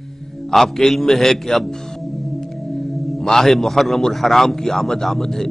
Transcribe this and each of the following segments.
आपके इल्म में है कि अब माह मुहर्रम हराम की आमद आमद है।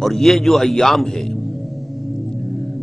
और ये जो अयाम है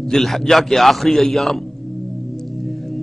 दिलहजा के आखिरी अयाम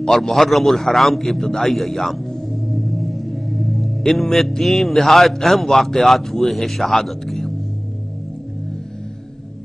और मुहर्रम हराम के इब्तदाई अयाम इनमें तीन नहायत अहम वाकयात हुए हैं शहादत के।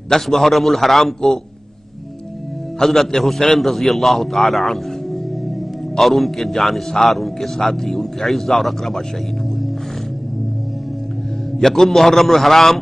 दस मुहर्रम हराम को हज़रत हुसैन रज़ी अल्लाह तन और उनके जानसार, उनके साथी, उनके अज्जा और अकरबा शहीद हुए। यकुम मुहर्रम हराम,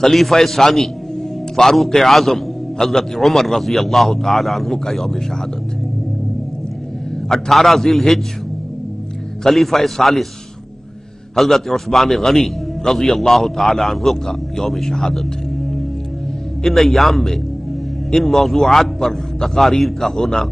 खलीफा सानी, फारूक आज़म, हज़रत उमर रज़ी अल्लाह तु का यौम शहादत है। अठारह जिल हिज खलीफा सालिस, हज़रत उस्मान गनी रज़ी अल्लाह तु का योम शहादत है। इन अयाम में, इन मौजूद पर तकारीर का होना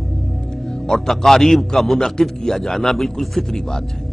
और तकारीब का मुनद किया जाना बिल्कुल फितरी बात है।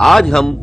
आज हम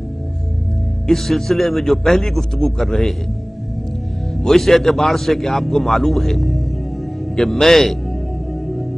इस सिलसिले में जो पहली गुफ्तगु कर रहे हैं, वो इस एतबार से कि आपको मालूम है कि मैं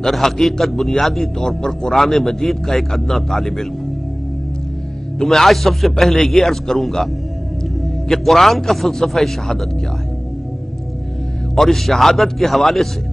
दर हकीकत बुनियादी तौर पर कुरान मजीद का एक अदना तालब इल्म हूँ। तो मैं आज सबसे पहले ये अर्ज़ करूँगा कि कुरान का फलसफा शहादत क्या है? और इस शहादत के हवाले से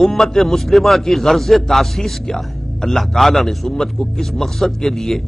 उम्मत मुस्लिमा की गर्ज तासीस क्या है? अल्लाह ताला ने इस उम्मत को किस मकसद के लिए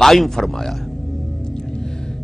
कायम फरमाया है?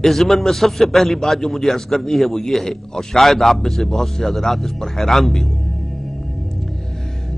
इस जमन में सबसे पहली बात जो मुझे अर्ज़ करनी है वो ये है, और शायद आप में से बहुत से हजरात इस पर हैरान भी हों,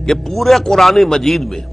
कि पूरे कुरान मजीद में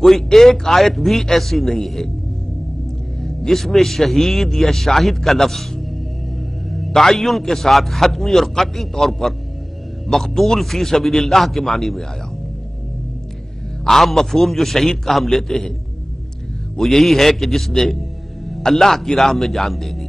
कोई एक आयत भी ऐसी नहीं है जिसमें शहीद या शाहिद का लफ्ज तयन के साथ हतमी और कटी तौर पर मकतूल फ़ी सबील्लाह के मानी में आया हो। आम मफहूम जो शहीद का हम लेते हैं, वो यही है कि जिसने अल्लाह की राह में जान दे दी,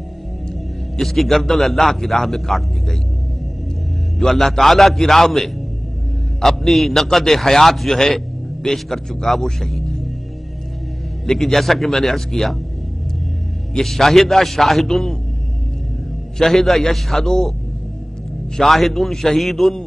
जिसकी गर्दन अल्लाह की राह में काट दी गई, जो अल्लाह ताला की राह में अपनी नकद हयात जो है पेश कर चुका, वो शहीद है। लेकिन जैसा कि मैंने अर्ज़ किया, ये शाहिदा शाहिदुन, शहीदा यशहदो, शाहिदुन शहीदुन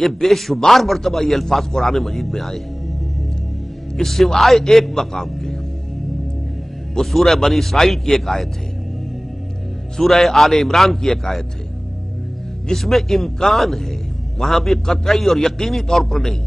ये बेशुमार मरतबा ये अल्फाज कुरान मजीद में आए हैं। कि सिवाय एक मकाम के। वो सूरह बनी इसराइल की एक आयत है। सूरह आल इमरान की एक आयत है। जिसमें इम्कान है, वहाँ भी कतई और यकीनी तौर पर नहीं,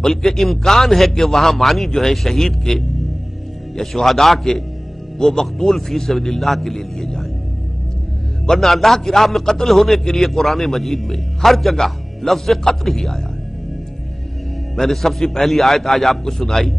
बल्कि इम्कान है कि वहाँ मानी जो है शहीद के या शुहदा के, वो मकतूल फ़ी सबिल्लाह के लिए लिए जाए। वरना अल्लाह की राह में कत्ल होने के लिए कुरान मजीद में हर जगह लफ्ज कत्ल ही आया है। मैंने सबसे पहली आयत आज आपको सुनाई।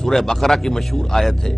सूरह बकरा की मशहूर आयत है।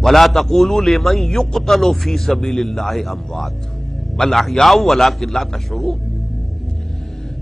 वला तकूलू फ़ी सबीलिल्लाह अमवात। बल अहयाउ वला किल्ला तशरू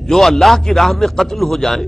जो अल्लाह की राह में कत्ल हो जाए,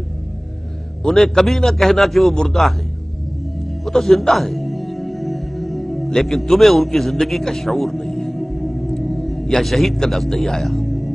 उन्हें कभी ना कहना कि वो मुर्दा है। वो तो ज़िंदा है। लेकिन तुम्हें उनकी ज़िंदगी का शऊर नहीं है। या शहीद का लफ्ज नहीं आया।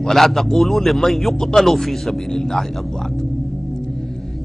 वला तकूल मैं युक्तलोफी सबील्लाह अमवात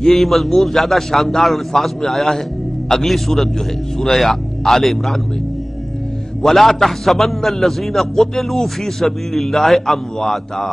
ये मजमून ज़्यादा शानदार अल्फाज में आया है अगली सूरत जो है सूरह आल इमरान में वला तहसबन लजीन कुतलू फ़ी सबील्लाह अमवाता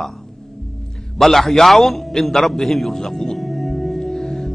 बल अहयाउन इन दरब युरजकून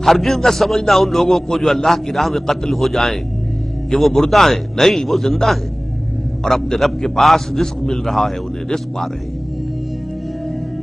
हरगिज न समझना उन लोगों को जो अल्लाह की राह में कत्ल हो जाए कि वो मुर्दा है नहीं वो ज़िंदा है और अपने रब के पास रिस्क मिल रहा है उन्हें रिस्क पा रहे हैं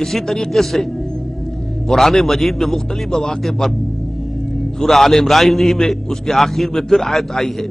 इसी तरीके से कुरान मजीद में मुख्तलिफ़ मौके पर सूर्य आल इमरानी में उसके आखिर में फिर आयत आई है।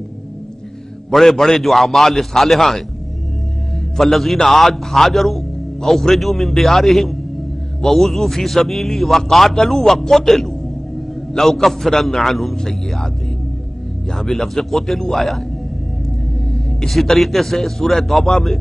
बड़े बड़े जो अमाल सालहा हैं। फलजीन आज हाजरू व उखरजू मिन दियारहिम व उजू फ़ी सबीली व कातलू व कोतेलू। लौकफरन अनहुम सय्यातिहिम यहाँ भी लफ्ज कोतेलू आया है। इसी तरीके से सूरह तौबा में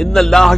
अल्लाह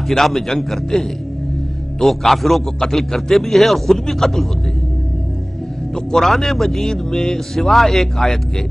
की राह में जंग करते हैं तो काफिरों को कत्ल करते भी हैं और खुद भी कत्ल होते हैं तो कुरान मजीद में सिवा एक आयत के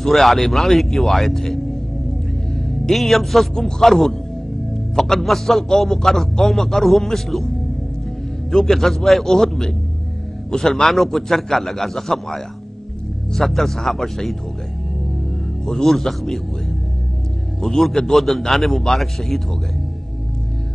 सूर्य आल इमरान ही की वो आयत है इन यमसकुम फकत मसल कौम कर कौम कर मिसलू क्योंकि कस्ब ओहद में मुसलमानों को चरका लगा, जख्म आया। सत्तर सहाबा शहीद हो गए। हुजूर जख्मी हुए। हुजूर के दो दंदाने मुबारक शहीद हो गए।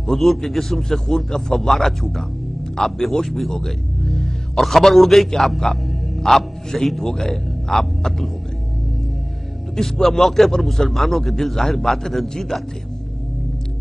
हुजूर के जिस्म से खून का फव्वारा छूटा। आप बेहोश भी हो गए। और खबर उड़ गई कि आपका, आप शहीद हो गए, आप कत्ल हो गए। तो इस मौके पर मुसलमानों के दिल ज़ाहिर बातें रंजीदा थे।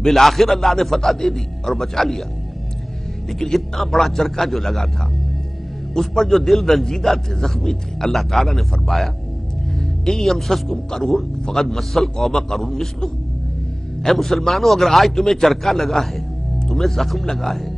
बिल आखिर अल्लाह ने फतह दे दी और बचा लिया। लेकिन इतना बड़ा चरका जो लगा था उस पर जो दिल रंजीदा थे, जख्मी थे, अल्लाह ताला ने फरमाया करुन फकत मसल कौमा करुन मिसलू है मुसलमानों, अगर आज तुम्हें चरका लगा है, तुम्हें जख्म लगा है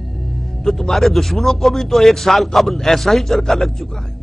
तो तुम्हारे दुश्मनों को भी तो एक साल कब ऐसा ही चरका लग चुका है।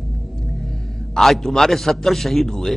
आज तुम्हारे सत्तर शहीद हुए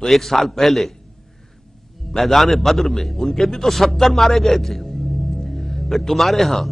तो एक साल पहले मैदान बद्र में उनके भी तो सत्तर मारे गए थे। फिर तुम्हारे यहाँ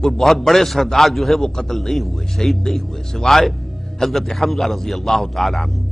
कोई बहुत बड़े सरदार जो है वो कत्ल नहीं हुए, शहीद नहीं हुए, सिवाय हज़रत हमजा रज़ी अल्लाह तु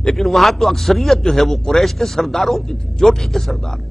लेकिन वहाँ तो अक्सरियत जो है वो कुरैश के सरदारों की थी, चोटी के सरदार।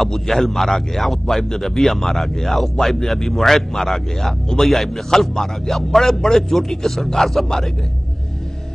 अबू जहल मारा गया उकबा इबन रबिया मारा गया उकबा इबन अबी मुआद मारा गया, उमैया इबन खल्फ मारा गया बड़े बड़े चोटी के सरदार सब मारे गए।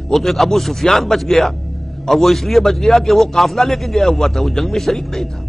वो तो एक अबू सुफियान बच गया, और वो इसलिए बच गया कि वो काफिला लेके गया हुआ था, वो जंग में शरीक नहीं था।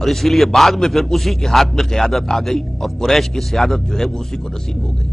और इसीलिए बाद में फिर उसी के हाथ में क्यादत आ गई और कुरैश की सियादत जो है वो उसी को नसीब हो गई।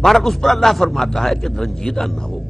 भारत उस पर अल्लाह फरमाता है कि रंजीदा ना हो,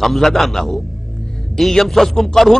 गमजदा ना हो।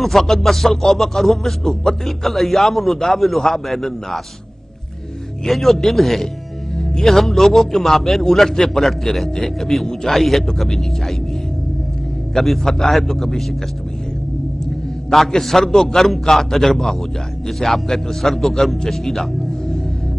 फकत कौम ये जो दिन है, ये हम लोगों के माबेन उलटते पलटते रहते हैं। कभी ऊंचाई है तो कभी नीचाई भी है, कभी फतह है तो कभी शिकस्त भी है। ताकि सर्द सर्दो गर्म का तजर्बा हो जाए, जिसे आप कहते हैं सर्दो गर्म चशीदा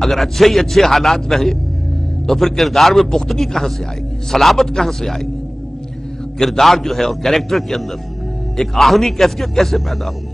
अगर अच्छे ही अच्छे हालात रहे तो फिर किरदार में पुख्तगी कहाँ से आएगी? सलामत कहाँ से आएगी? किरदार जो है और कैरेक्टर के अंदर एक आहनी कैफियत कैसे पैदा होगी?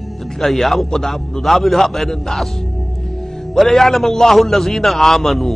आमनू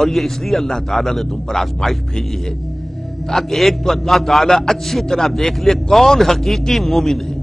और ये इसलिए अल्लाह ताला ने तुम पर आजमाइश भेजी है ताकि एक तो अल्लाह ताला अच्छी तरह देख ले कौन हकीकी मोमिन है,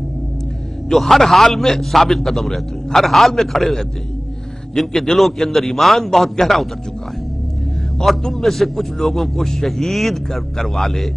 जो हर हाल में साबित कदम रहते हैं, हर हाल में खड़े रहते हैं, जिनके दिलों के अंदर ईमान बहुत गहरा उतर चुका है। और तुम में से कुछ लोगों को शहीद कर, करवा ले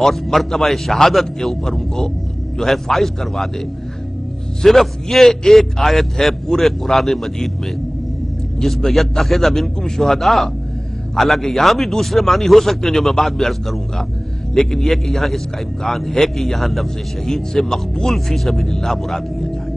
और मरतबा शहादत के ऊपर उनको जो है फाइज करवा दे। सिर्फ़ ये एक आयत है पूरे कुरान मजीद में, जिसमें यह तखद बिनकुम शुहदा हालाँकि यहाँ भी दूसरे मानी हो सकते हैं जो मैं बाद में अर्ज़ करूँगा, लेकिन यह कि यहाँ इसका इम्कान है कि यहाँ लफ्ज शहीद से मकतूल फ़ी सबील्ला मुराद लिया जाए।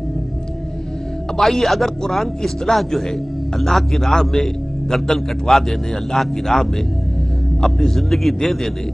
अब आइए, अगर कुरान की असलाह जो है, अल्लाह की राह में गर्दन कटवा देने, अल्लाह की राह में अपनी ज़िंदगी दे देने,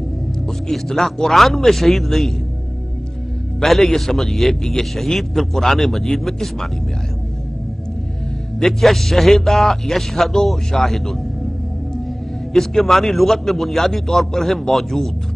उसकी असलाह कुरान में शहीद नहीं है, पहले यह समझिए कि यह शहीद फिर कुरान मजीद में किस मानी में आया। देखिए, शहीदा यशहदो शाहिदुन। इसके मानी लुगत में बुनियादी तौर पर है मौजूद।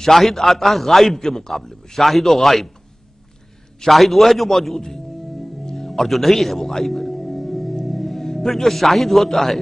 शाहिद आता है गायब के मुकाबले में, शाहिद और गायब। शाहिद वो है जो मौजूद है, और जो नहीं है वो गायब है। फिर जो शाहिद होता है,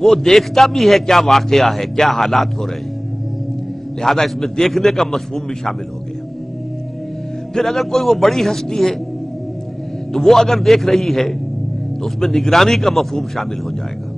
वो देखता भी है क्या वाकया है, क्या हालात हो रहे हैं। लिहाजा इसमें देखने का मशहूम भी शामिल हो गया। फिर अगर कोई वो बड़ी हस्ती है तो वो अगर देख रही है तो उसमें निगरानी का मफहूम शामिल हो जाएगा।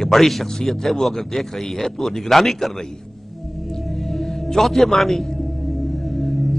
कि बड़ी शख्सियत है, वो अगर देख रही है तो वो निगरानी कर रही है। चौथे मानी,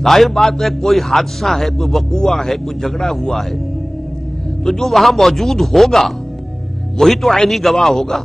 ज़ाहिर बात है, कोई हादसा है, कोई वकुआ है, कोई झगड़ा हुआ है तो जो वहाँ मौजूद होगा, वही तो आईनी गवाह होगा।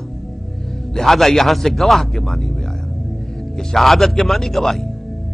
लिहाजा यहाँ से गवाह के मानी में आया कि शहादत के मानी गवाही।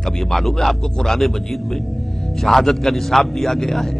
अब ये मालूम है आपको कुरान मजीद में शहादत का निसाब दिया गया है।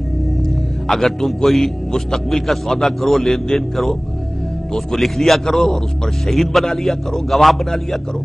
अगर तुम कोई मुस्तकबिल का सौदा करो, लेन देन करो तो उसको लिख लिया करो और उस पर शहीद बना लिया करो, गवाह बना लिया करो।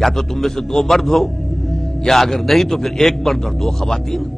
या तो तुम में से दो मर्द हो, या अगर नहीं तो फिर एक मर्द और दो खातन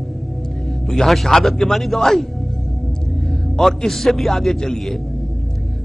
तो यहाँ शहादत के मानी गवाही। और इससे भी आगे चलिए,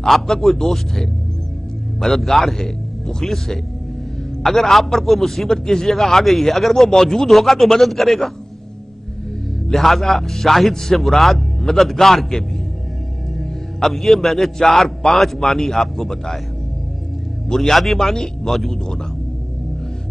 आपका कोई दोस्त है, मददगार है, मुखलिस है, अगर आप पर कोई मुसीबत किसी जगह आ गई है, अगर वो मौजूद होगा तो मदद करेगा। लिहाजा शाहिद से मुराद मददगार के भी। अब ये मैंने चार पाँच मानी आपको बताया। बुनियादी मानी, मौजूद होना।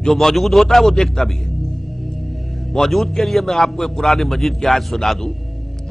जो मौजूद होता है, वो देखता भी है। मौजूद के लिए मैं आपको एक पुराने मजीद की आज सुना दूँ।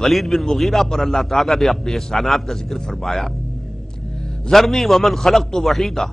वलीद बिन मुगीरा पर अल्लाह ताला ने अपने एहसानात का ज़िक्र फरमाया, जरनी वमन खलक तो वहीदा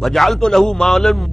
वजाल तो लहू मालन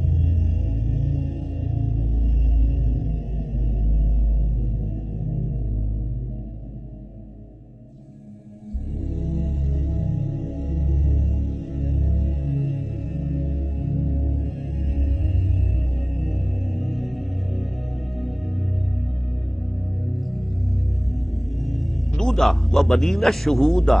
बनीना शहूदा।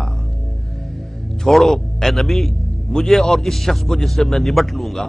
छोड़ो ए नबी, मुझे और इस शख्स को जिससे मैं निबट लूँगा,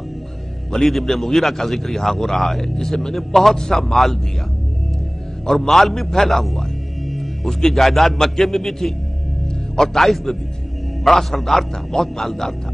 वलीद इब्ने मुगीरा का ज़िक्र यहाँ हो रहा है, जिसे मैंने बहुत सा माल दिया, और माल भी फैला हुआ है। उसकी जायदाद मक्के में भी थी, और ताइफ में भी थी। बड़ा सरदार था, बहुत मालदार था।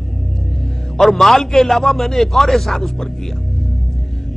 और माल के अलावा मैंने एक और एहसान उस पर किया।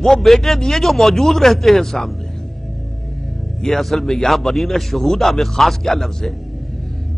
वो बेटे दिए जो मौजूद रहते हैं सामने। ये असल में यहाँ बनीना शहूदा में खास क्या लफ्ज है?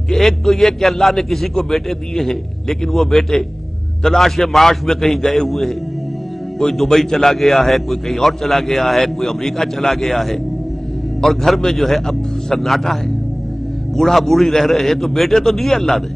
कि एक तो ये कि अल्लाह ने किसी को बेटे दिए हैं, लेकिन वो बेटे तलाश माश में कहीं गए हुए हैं। कोई दुबई चला गया है, कोई कहीं और चला गया है, कोई अमेरिका चला गया है, और घर में जो है अब सन्नाटा है। बूढ़ा बूढ़ी रह रहे हैं तो बेटे तो दिए अल्लाह ने,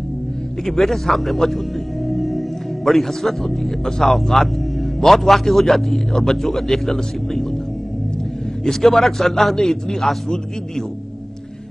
लेकिन बेटे सामने मौजूद नहीं। बड़ी हसरत होती है बसा औकात मौत वाकई हो जाती है, और बच्चों का देखना नसीब नहीं होता। इसके बरक्स अल्लाह ने इतनी आसूदगी दी हो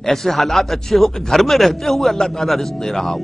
ऐसे हालात अच्छे हो कि घर में रहते हुए अल्लाह ताला रिस्क दे रहा हो।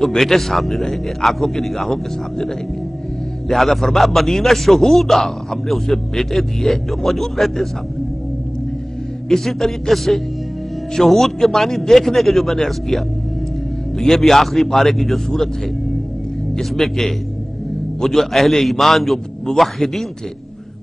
तो बेटे सामने रहेंगे, आँखों की निगाहों के सामने रहेंगे। लिहाजा फरमाया, बनीना शहूदा, हमने उसे बेटे दिए जो मौजूद रहते सामने। इसी तरीके से शहूद के मानी देखने के जो मैंने अर्ज़ किया तो ये भी आखिरी पारे की जो सूरत है, जिसमें के वो जो अहले ईमान, जो मुवहिदीन थे,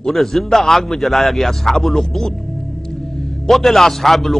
उन्हें ज़िंदा आग में जलाया गया असहाबुल उखदूद कोतल असहाबुल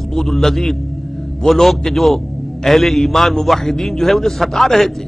वो लोग के जो अहले ईमान मुवहिदीन जो है, उन्हें सता रहे थे।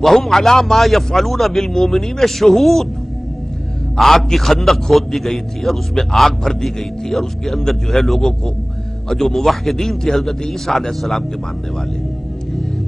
वहुम अला मा यफलून बिल मोमिनीन शहूद। आग की खंदक खोद दी गई थी और उसमें आग भर दी गई थी और उसके अंदर जो है लोगों को, और जो मुवाहिदीन थे, हज़रत ईसा के मानने वाले।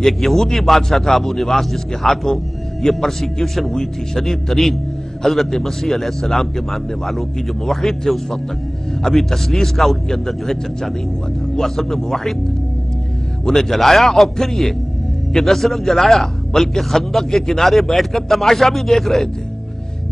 एक यहूदी बादशाह था, अबू निवास, जिसके हाथों ये प्रोसिक्यूशन हुई थी, शदीद तरीन। हज़रत मसीह सलाम के मानने वालों की जो मुवाहिद थे उस वक्त तक, अभी तसलीस का उनके अंदर जो है चर्चा नहीं हुआ था। वो असल में मुवाहिद थे। उन्हें जलाया और फिर ये कि न सिर्फ़ जलाया, बल्कि खंदक के किनारे बैठकर तमाशा भी देख रहे थे।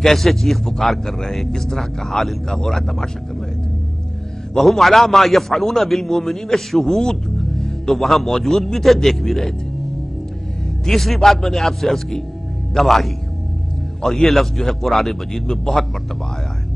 कैसे चीख पुकार कर रहे हैं, किस तरह का हाल इनका हो रहा तमाशा कर रहे थे। वह माला मा यफलूना बिल मोमिन शहूद। तो वहाँ मौजूद भी थे, देख भी रहे थे। तीसरी बात मैंने आपसे अर्ज़ की, गवाही। और ये लफ्ज जो है कुरान मजीद में बहुत मरतबा आया है।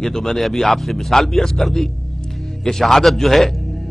ये तो मैंने अभी आपसे मिसाल भी अर्ज़ कर दी कि शहादत जो है,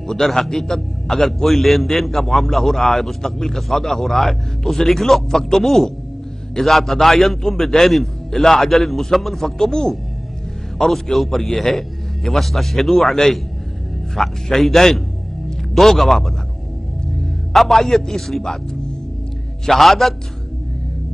वो दर हकीकत अगर कोई लेन देन का मामला हो रहा है, मुस्तकबिल का सौदा हो रहा है तो उसे लिख लो फख्तमू इजा तदायन तुम बेदैन इला अजल मुसमन फख्तमू और उसके ऊपर यह है कि वस्ता शहदू शहीदैन, दो गवाह बना लो अब आइए तीसरी बात। शहादत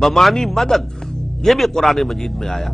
बमानी मदद यह भी कुरान मजीद में आया।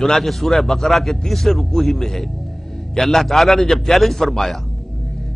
चुनाचे सूरह बकरा के तीसरे रुकू ही में है कि अल्लाह ताला ने जब चैलेंज फरमाया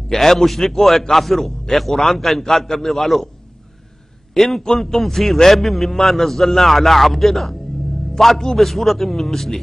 कि ए मुशरिको, ए काफिरो, ए कुरान का इनकार करने वालों, इन कुन तुम फ़ी रैब मिम्मा नजल्ला अला अब्देना, फातू बेसूरत मिसली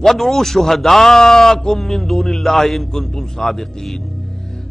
वदू शुहदा तुम सादिकीन।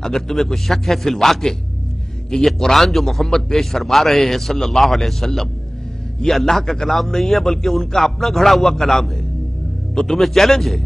अगर तुम्हें कोई शक है फिल वाके ये कुरान जो मोहम्मद पेश फरमा रहे हैं सल्लल्लाहु ये अल्लाह का कलाम नहीं है, बल्कि उनका अपना घड़ा हुआ कलाम है। तो तुम्हें चैलेंज है।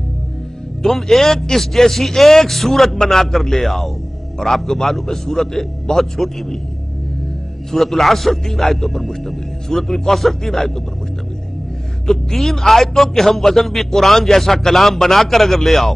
तुम एक इस जैसी एक सूरत बनाकर ले आओ। और आपको मालूम है, सूरतें बहुत छोटी भी है। सूरतुल आसर तीन आयतों पर मुश्तमिल है। सूरतुल कौसर तीन आयतों पर मुश्तमिल है। तो तीन आयतों के हम वज़न भी कुरान जैसा कलाम बनाकर अगर ले आओ,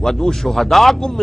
वदू शोहदा कुम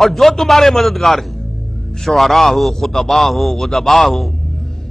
और जो तुम्हारे मददगार हैं शुरा हो, खुतबा हो उदबा हो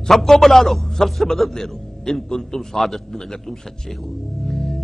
सबको बुला लो, सबसे मदद ले लो। इन कुन तुम स्वादत अगर तुम सच्चे हो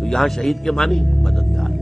तो यहाँ शहीद के मानी मददगार।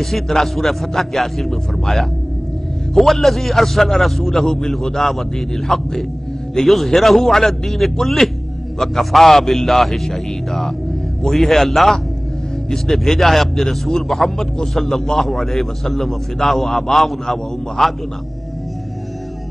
इसी तरह सूरह फतह के आखिर में फरमाया शहीदा। वही है अल्लाह, जिसने भेजा है अपने रसूल मोहम्मद को सल्लल्लाहु अलैहि वसल्लम, फिदा आबाउना व उम्महातुना।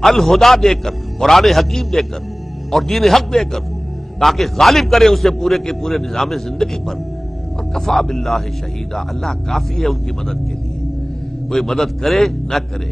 अल हुदा देकर कुरान हकीम देकर और दीन हक देकर, ताकि गालिब करे उसे पूरे के पूरे निज़ाम ज़िंदगी पर। और कफा बिल्ला शहीदा, अल्लाह काफ़ी है उनकी मदद के लिए। कोई मदद करे, ना करे।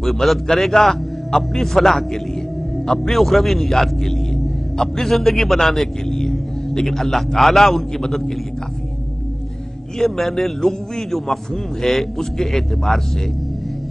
कोई मदद करेगा, अपनी फलाह के लिए, अपनी उखरवी निजात के लिए, अपनी ज़िंदगी बनाने के लिए। लेकिन अल्लाह ताला उनकी मदद के लिए काफ़ी है। ये मैंने लुगवी जो मफहूम है, उसके एतबार से,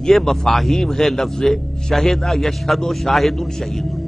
ये मफाहिम है लफ्ज शहीदा यशहदो शाहिदुल शहीदुल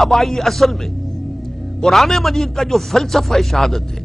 अब आइए असल में। कुरान मजीद का जो फलसफा शहादत है,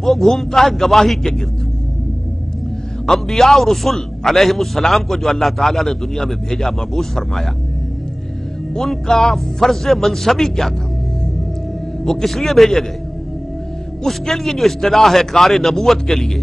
वो घूमता है गवाही के गिर्द। अंबिया और रसुल अलैहिस्सलाम को जो अल्लाह ताला ने दुनिया में भेजा, मबूस फरमाया, उनका फ़र्ज़ मनसबी क्या था? वो किस लिए भेजे गए? उसके लिए जो इस्तेला है कार नबूत के लिए,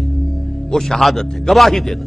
वो शहादत है, गवाही देना।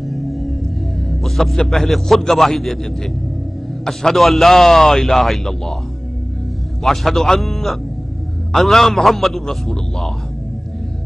वो सबसे पहले खुद गवाही देते थे अशहद अल्लाह अशहद अन्ना मोहम्मद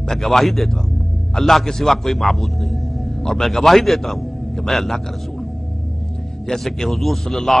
मैं गवाही देता हूँ, अल्लाह के सिवा कोई मबूद नहीं। और मैं गवाही देता हूँ कि मैं अल्लाह का रसूल हूँ। जैसे कि हजूर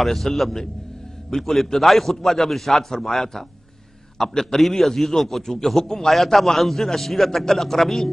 वसल्लम ने बिल्कुल इब्तदाई खुतबा जब इरशाद फरमाया था, अपने करीबी अजीजों को, चूँकि हुक्म आया था, वह अंजिर अशीरत अकल अकरबीन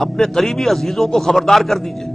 अपने करीबी अजीजों को खबरदार कर दीजिए।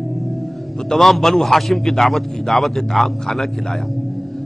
तो तमाम बनु हाशिम की दावत की दावत ताम खाना खिलाया।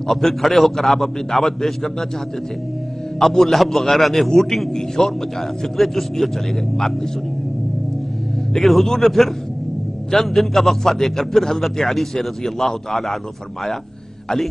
और फिर खड़े होकर आप अपनी दावत पेश करना चाहते थे। अबू लहब वगैरह ने हुटिंग की शोर मचाया फिक्रे चुस्त की और चले गए। बात नहीं सुनी। लेकिन हुजूर ने फिर चंद दिन का वक्फा देकर फिर हज़रत अली से रज़ी अल्लाह तु फरमाया अली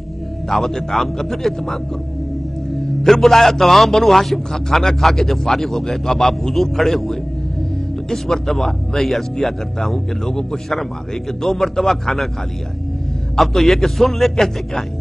दावत ताम का फिर एहतमाम करो। फिर बुलाया तमाम बनु हाशिम खा, खाना खा के जब फारिग हो गए तो अब आप हुजूर खड़े हुए। तो इस मरतबा मैं ये अर्ज़ किया करता हूँ कि लोगों को शर्म आ गई कि दो मरतबा खाना खा लिया है। अब तो ये कि सुन ले कहते क्या है?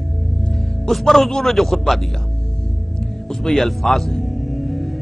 उस पर हुजूर ने जो खुतबा दिया, उसमें ये अल्फाज है,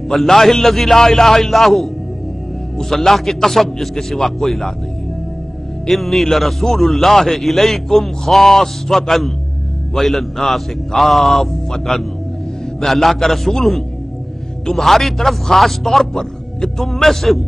वल्लाहू उस अल्लाह की कसम जिसके सिवा कोई इलाह नहीं इन्नी लरसूल इलैकुम खासतन वना से काफतन मैं अल्लाह का रसूल हूँ, तुम्हारी तरफ़ खास तौर पर कि तुम में से हूँ।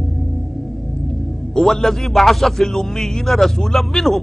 वल्लजी बासफिलमीन रसूल मिन हूँ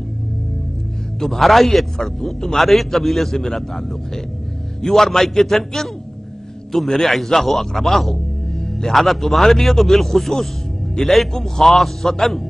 तुम्हारा ही एक फर्द हूँ, तुम्हारे ही कबीले से मेरा ताल्लुक है। यू आर माई के किन तुम मेरे अज्जा हो, अकरबा हो। लिहाजा तुम्हारे लिए तो बिलखसूस, इलेकुम खासतन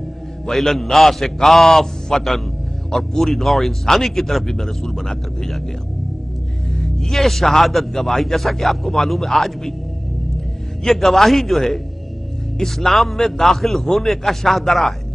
वना से काफतन और पूरी नौ इंसानी की तरफ़ भी मैं रसूल बनाकर भेजा गया ये शहादत गवाही, जैसा कि आपको मालूम है आज भी, ये गवाही जो है, इस्लाम में दाखिल होने का शाहदरा है।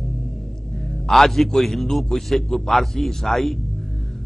आज ही कोई हिंदू, कोई सिख, कोई पारसी, ईसाई,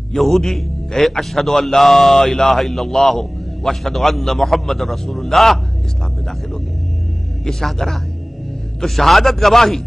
यहूदी कहे अल्लाह वशद मोहम्मद रसूलुल्लाह, इस्लाम में दाखिल हो गए ये शाहदरा है। तो शहादत गवाही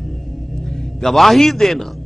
गवाही देना,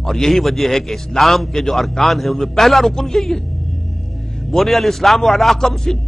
और यही वजह है कि इस्लाम के जो अरकान है, उनमें पहला रुकन यही है। बोने अल इस्लाम अलाकम सिन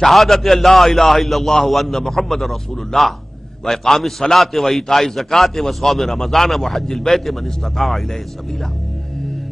शहादत अल्लाह मोहम्मद रसूलुल्लाह। व काम सलात व व सौम रमज़ान व हजिल बैत मन इस्ता सबीला।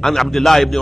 अन अब्दुल्ला इब्न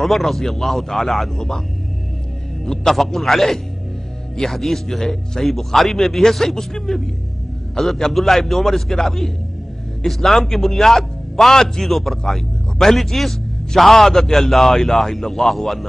हदीस जो है, सही बुखारी में भी है, सही मुस्लिम में भी है। हज़रत अब्दुल्ला उमर इसके रावी है। इस्लाम की बुनियाद पाँच चीज़ों पर कायम है। और पहली चीज़, शहादत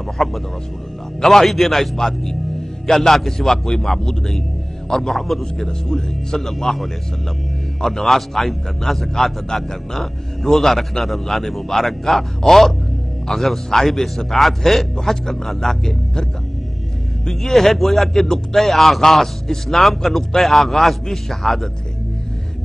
मोहम्मद रसूल गवाही देना इस बात की कि अल्लाह के सिवा कोई मबूद नहीं। और मोहम्मद उसके रसूल है, सल्लल्लाहु अलैहि वसल्लम। और नमाज़ कायम करना, जक़ात अदा करना, रोजा रखना रमज़ान मुबारक का, और अगर साहिब इस्तात है तो हज करना अल्लाह के घर का। तो ये है गोया के नुक़ आगाज़। इस्लाम का नुक़ आगाज़ भी शहादत है।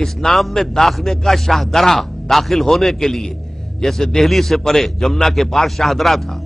इस्लाम में दाखिले का शाहदरा दाखिल होने के लिए, जैसे दिल्ली से परे जमुना के पार शाहदरा था,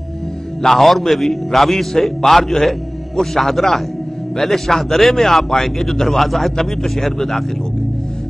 लाहौर में भी, रावी से पार जो है, वो शाहदरा है। पहले शाहदरे में आप आएँगे, जो दरवाज़ा है, तभी तो शहर में दाखिल होंगे।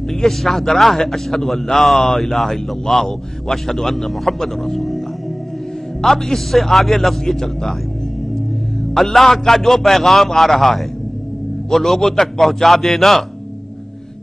तो ये शाहदरा है, अशहद अशहद मोहम्मद रसूल अब इससे आगे लफ्ज ये चलता है, अल्लाह का जो पैगाम आ रहा है, वो लोगों तक पहुँचा देना,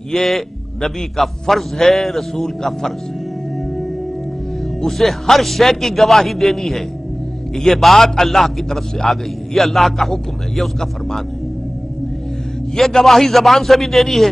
ये नबी का फ़र्ज़ है, रसूल का फ़र्ज़ है। उसे हर शय की गवाही देनी है ये बात अल्लाह की तरफ़ से आ गई है, ये अल्लाह का हुक्म है, ये उसका फरमान है। ये गवाही जबान से भी देनी है,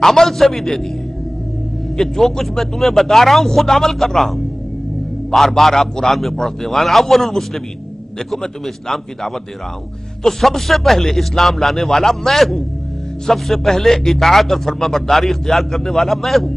अमल से भी देनी है, कि जो कुछ मैं तुम्हें बता रहा हूँ, खुद अमल कर रहा हूँ। बार बार आप कुरान में पढ़ते हैं अव्वल मुस्लिमीन। देखो, मैं तुम्हें इस्लाम की दावत दे रहा हूँ। तो सबसे पहले इस्लाम लाने वाला मैं हूँ। सबसे पहले इतात और फर्मा बरदारी इख्तियार करने वाला मैं हूँ।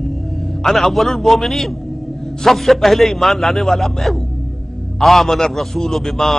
अन अव्वल मोमिनीन। सबसे पहले ईमान लाने वाला मैं हूँ। आमन रसूल बिमा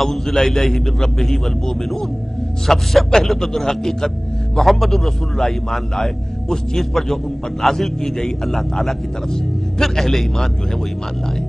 सबसे पहले तो हकीकत मोहम्मद ईमान लाए, उस चीज़ पर जो उन पर नाजिल की गई अल्लाह ताला की तरफ़ से। फिर अहले ईमान जो है वो ईमान लाए।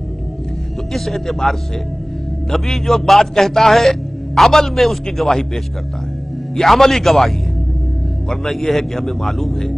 तो इस एतबार से नबी जो बात कहता है, अमल में उसकी गवाही पेश करता है। ये अमली गवाही है। वरना यह है कि हमें मालूम है,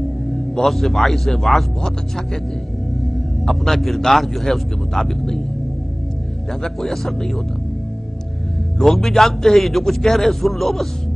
बहुत से वाइस है वास बहुत अच्छा कहते हैं। अपना किरदार जो है उसके मुताबिक नहीं है। लिहाजा कोई असर नहीं होता। लोग भी जानते हैं, ये जो कुछ कह रहे हैं, सुन लो बस।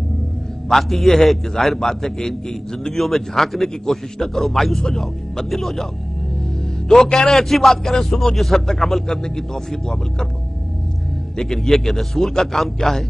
बाकी ये है कि ज़ाहिर बात है कि इनकी जिंदगियों में झांकने की कोशिश न करो, मायूस हो जाओगे बददिल हो जाओगे। तो वो कह रहे हैं, अच्छी बात कह रहे हैं, सुनो, जिस हद तक अमल करने की तोफी को अमल कर लो। लेकिन यह कि रसूल का काम क्या है?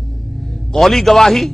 कौली गवाही,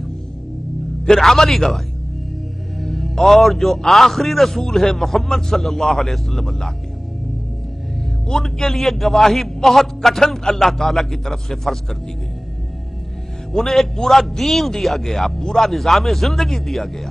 फिर अमली गवाही। और जो आखिरी रसूल है मोहम्मद सल्लल्लाहु अलैहि वसल्लम, अल्लाह के। उनके लिए गवाही बहुत कठिन अल्लाह ताला की तरफ़ से फ़र्ज़ कर दी गई उन्हें एक पूरा दीन दिया गया, पूरा निज़ाम ज़िंदगी दिया गया।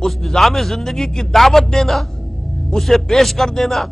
उस निज़ाम ज़िंदगी की दावत देना, उसे पेश कर देना,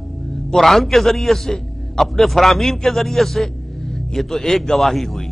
कुरान के ज़रिए से, अपने फरामीन के ज़रिए से, ये तो एक गवाही हुई।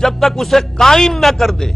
जब तक उसे कायम ना कर दे,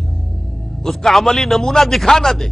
उसका अमली नमूना दिखा ना दे,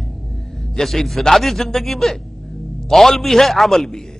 जैसे इनफिदादी ज़िंदगी में, कौल भी है, अमल भी है।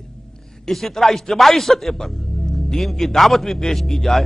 इसी तरह इज्तमाही सतह पर दीन की दावत भी पेश की जाए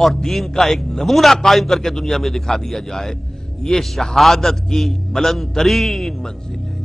और दीन का एक नमूना कायम करके दुनिया में दिखा दिया जाए, ये शहादत की बुलंद तरीन मंजिल है।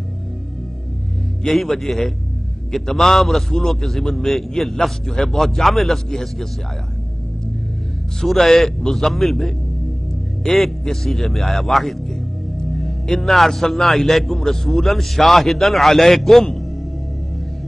यही वजह है कि तमाम रसूलों के जिमन में ये लफ्ज जो है, बहुत जाम लफ्ज की हैसियत से आया है। सूरह मुजम्मिल में एक के सीगे में आया, वाहिद के। इन्ना अरसलना इलेकुम रसूलन शाहिदन अलैकुम।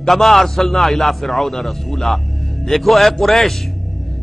कमा अरसलना इला फिरौन रसूला। देखो, ए कुरैश,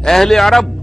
अहले अरब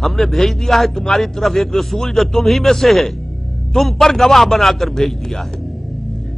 हमने भेज दिया है तुम्हारी तरफ़ एक रसूल जो तुम ही में से है। तुम पर गवाह बनाकर भेज दिया है।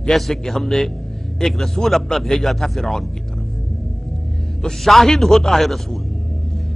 जैसे कि हमने एक रसूल अपना भेजा था फिर की तरफ़। तो शाहिद होता है रसूल।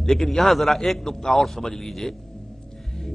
लेकिन यहाँ जरा एक नुकता और समझ लीजिए।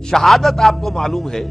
शहादत आपको मालूम है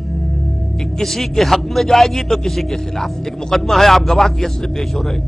कि किसी के हक में जाएगी तो किसी के खिलाफ। एक मुकदमा है, आप गवाह की से पेश हो रहे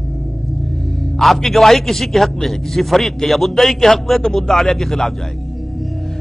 आपकी गवाही किसी के हक में है, किसी फरीक के या मुद्दई के हक में तो मुद्दा आलिया के खिलाफ जाएगी।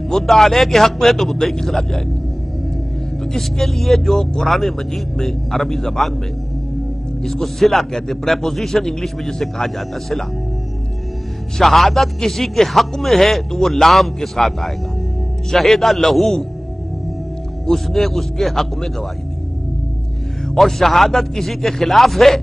मुद्दा आलय के हक में है तो मुद्दे के खिलाफ जाएगा तो इसके लिए जो कुरान मजीद में, अरबी जबान में, इसको सिला कहते हैं प्रेपोजिशन इंग्लिश में जिसे कहा जाता है, सिला। शहादत किसी के हक में है तो वो लाम के साथ आएगा। शहेदा लहू, उसने उसके हक में गवाही दी। और शहादत किसी के खिलाफ है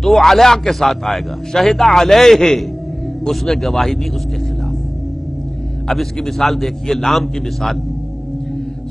तो अलया के साथ आएगा। शहेदा अलय है उसने गवाही दी उसके खिलाफ। अब इसकी मिसाल देखिए, लाम की मिसाल।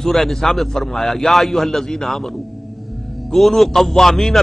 सूरह निसा में फरमाया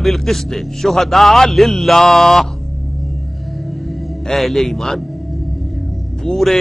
बिल किस्त शुहदा अहले ईमान, पूरे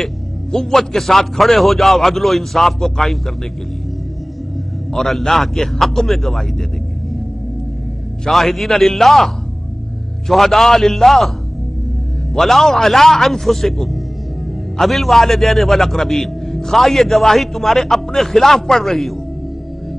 कुत के साथ खड़े हो जाओ अदलो इंसाफ को कायम करने के लिए और अल्लाह के हक में गवाही देने के लिए। शाहिदीन अल्लाह शुहदा लिल्लाह, वलाओ अला अनफुसिकुम अबिल वालदेन वल अकरबीन खा, ये गवाही तुम्हारे अपने खिलाफ पड़ रही हो।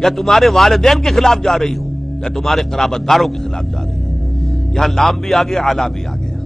या तुम्हारे वालदेन के खिलाफ जा रही हो, या तुम्हारे कराबतदारों के खिलाफ जा रही हो। यहाँ लाम भी आ गया, आला भी आ गया।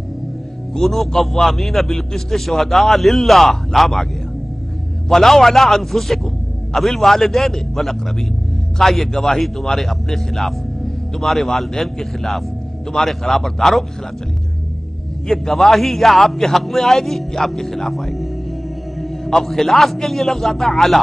कुनू कवामीन बिलकिस्त शहदा लिल्लाह लाम आ गया। वलाओ अला अनफुसिकुम, अबिल वालदेन वल अकरबीन खा, ये गवाही तुम्हारे अपने खिलाफ, तुम्हारे वालदेन के खिलाफ, तुम्हारे खराबरदारों के खिलाफ चली जाए। ये गवाही या आपके हक में आएगी या आपके खिलाफ आएगी। अब खिलाफ के लिए लफ्ज आता आला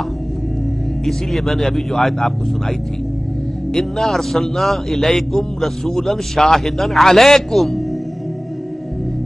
इसीलिए मैंने अभी जो आयत आपको सुनाई थी, इन्ना अरसलना इलेकुम रसूलन शाहिदन अलैकुम।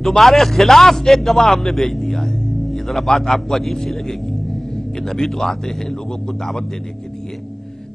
तुम्हारे खिलाफ एक गवाह हमने भेज दिया है। ये जरा बात आपको अजीब सी लगेगी कि नबी तो आते हैं लोगों को दावत देने के लिए,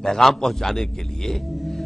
पैगाम पहुँचाने के लिए,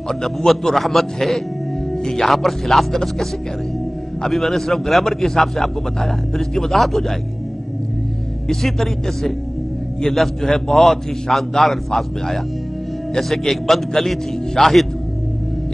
और नबूवत तो रहमत है। ये यहाँ पर खिलाफ का लफ्ज कैसे कह रहे हैं? अभी मैंने सिर्फ़ ग्रामर के हिसाब से आपको बताया है, फिर इसकी वजाहत हो जाएगी। इसी तरीके से ये लफ्ज जो है बहुत ही शानदार अल्फाज में आया। जैसे कि एक बंद कली थी, शाहिद।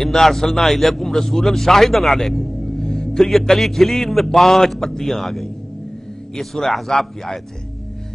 इन्ना अरसलना इलेकुम रसूलन शाहिदन अलैकुम फिर ये कली खिली, इनमें पाँच पत्तियाँ आ गई। ये सूर्य अहजाब की आयत है।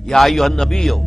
या नबी हो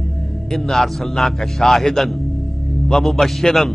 इन्ना अरसलना का शाहिदन व मुबशरन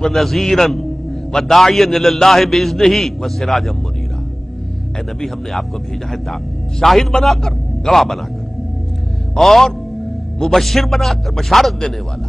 व नजीरन। ही नबी, हमने आपको भेजा है शाहिद बनाकर, गवाह बनाकर। और मुबशिर बनाकर, बशारत देने वाला।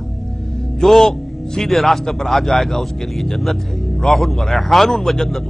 जो सीधे रास्ते पर आ जाएगा, उसके लिए जन्नत है। रोहन व रेहान व जन्नत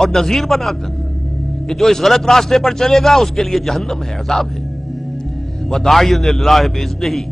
और नजीर बनाकर, कि जो इस गलत रास्ते पर चलेगा, उसके लिए जहन्नम है, अजाब है। वह दायन बेजन ही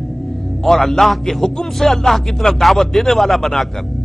और अल्लाह के हुक्म से अल्लाह की तरफ़ दावत देने वाला बनाकर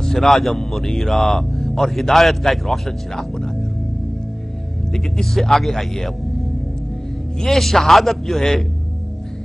सिराजम मुनीरा, और हिदायत का एक रोशन चिराग बनाकर लेकिन इससे आगे आइए अब। ये शहादत जो है,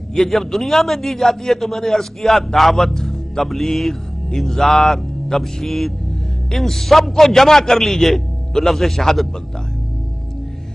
ये जब दुनिया में दी जाती है तो मैंने अर्ज़ किया, दावत, तबलीग, इंजार, तबशीर, इन सबको जमा कर लीजिए तो लफ्ज शहादत बनता है।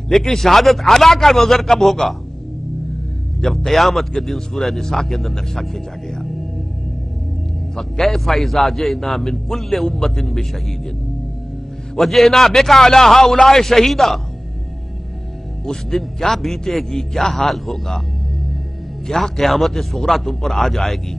लेकिन शहादत आला का नज़र कब होगा? जब कयामत के दिन सूर्य निशा के अंदर नक्शा खींचा गया। फ़ैज़ा बेका शहीदा उस दिन क्या बीतेगी क्या हाल होगा क्या कयामत सोगरा तुम पर आ जाएगी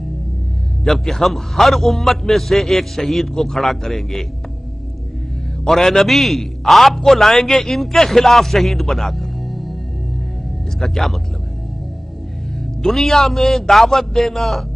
जबकि हम हर उम्मत में से एक शहीद को खड़ा करेंगे और ए नबी आपको लाएँगे इनके खिलाफ शहीद बनाकर इसका क्या मतलब है दुनिया में दावत देना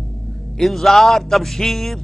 इंजार, तबशीर,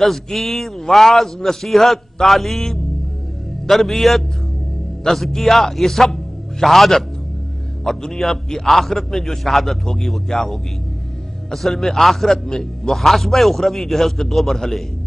तजकीर, वाज, नसीहत, तालीम, तरबियत, तजकिया, ये सब शहादत। और दुनिया की आखिरत में जो शहादत होगी, वो क्या होगी? असल में आखिरत में मुहासब उखरवी जो है, उसके दो मरहले हैं।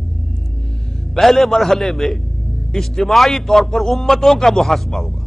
पहले मरहले में इज्तमाही तौर पर उम्मतों का मुहासबा होगा।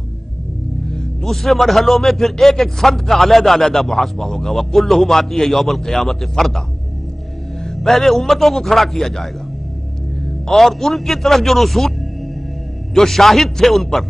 दूसरे मरहलों में फिर एक एक फर्द का अलहदा अलहदा मुहासबा होगा। वह कुल्लुम आती है यौमल क्यामत फरदा। पहले उम्मतों को खड़ा किया जाएगा। और उनकी तरफ़ जो रसूल, जो शाहिद थे उन पर,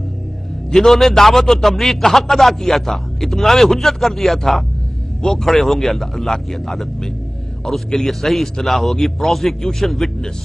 जिन्होंने दावत और तबलीग का हक अदा किया था इतना में हुज्जत कर दिया था, वो खड़े होंगे अल्लाह की अदालत में। और उसके लिए सही इस्तेलाह होगी प्रोसिक्यूशन विटनेस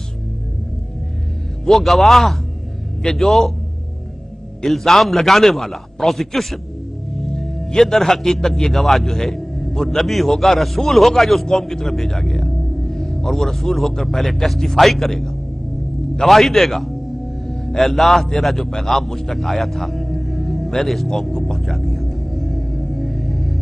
वो गवाह के जो इल्ज़ाम लगाने वाला प्रोसिक्यूशन ये दर हकीकत ये गवाह जो है, वो नबी होगा, रसूल होगा जो उस कौम की तरफ़ भेजा गया। और वो रसूल होकर पहले टेस्टिफाई करेगा, गवाही देगा। अल्लाह, तेरा जो पैगाम मुझ तक आया था, मैंने इस कौम को पहुँचा दिया था।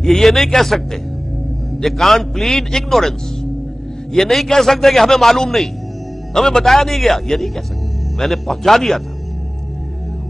ये ये नहीं कह सकते। दे कांट प्लीड इग्नोरेंस ये नहीं कह सकते कि हमें मालूम नहीं। हमें बताया नहीं गया। ये नहीं कह सकते। मैंने पहुँचा दिया था।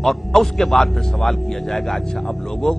और उसके बाद फिर सवाल किया जाएगा अच्छा अब लोगों,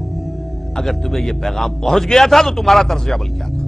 अगर तुम्हें यह पैगाम पहुँच गया था तो तुम्हारा तर्ज अमल क्या था?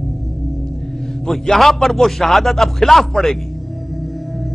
तो यहाँ पर वो शहादत अब खिलाफ पड़ेगी।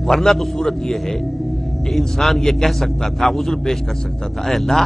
वरना तो सूरत यह है कि इंसान ये कह सकता था, उज्र पेश कर सकता था अल्लाह,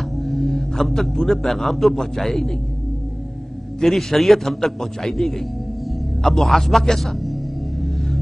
हम तक तूने पैगाम तो पहुँचाया ही नहीं तेरी शरीयत हम तक पहुंचाई नहीं गई। अब मुहासमा कैसा?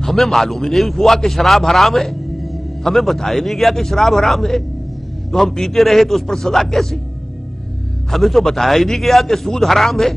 हमें मालूम ही नहीं हुआ कि शराब हराम है। हमें बताया नहीं गया कि शराब हराम है। तो हम पीते रहे तो उस पर सजा कैसी? हमें तो बताया ही नहीं गया कि सूद हराम है।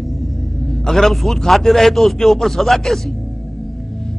अगर हम सूद खाते रहे तो उसके ऊपर सजा कैसी?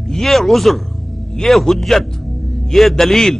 ये उज्र, ये हुज्जत, ये दलील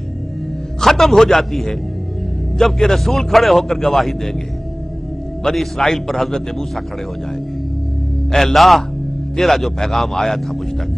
खत्म हो जाती है जबकि रसूल खड़े होकर गवाही देंगे। बनी इसराइल पर हज़रत मूसा खड़े हो जाएँगे। अल्लाह, तेरा जो पैगाम आया था मुझ तक,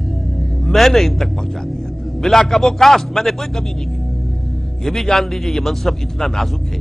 मैंने इन तक पहुँचा दिया था। बिला कबो कास्ट, मैंने कोई कमी नहीं की। यह भी जान लीजिए, ये मनसब इतना नाजुक है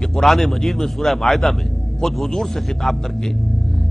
कि कुरान मजीद में, सूरह मायदा में खुद हुजूर से खिताब करके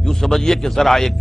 यूँ समझिए कि जरा एक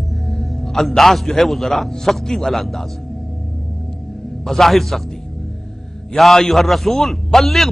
अंदाज जो है वो जरा सख्ती वाला अंदाज है। बजाहिर सख्ती। या युहर रसूल, बल्लिग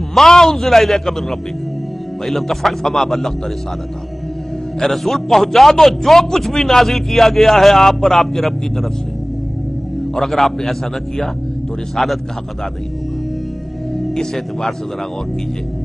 ए रसूल, पहुँचा दो, जो कुछ भी नाजिल किया गया है आप पर आपके रब की तरफ़ से। और अगर आपने ऐसा ना किया तो रिसालत का हक अदा नहीं होगा। इस एतबार से जरा गौर कीजिए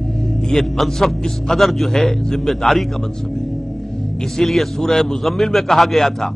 ये मनसब किस कदर जो है, ज़िम्मेदारी का मनसब है। इसीलिए सूरह मुजम्मिल में कहा गया था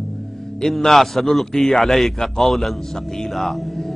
इन्ना सनुल्की कौलन सकीला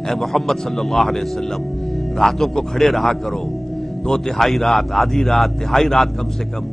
ए मोहम्मद सल्लल्लाहु रातों को खड़े रहा करो। दो तिहाई रात, आधी रात, तिहाई रात कम से कम।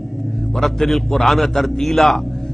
वरतिल कुरान तरतीला,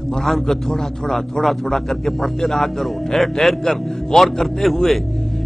कुरान को थोड़ा थोड़ा थोड़ा थोड़ा करके पढ़ते रहा करो। ठहर ठहर कर, गौर करते हुए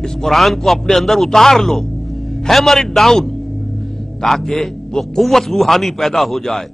इस कुरान को अपने अंदर उतार लो। हैमर इट डाउन, ताकि वो कुत रूहानी पैदा हो जाए,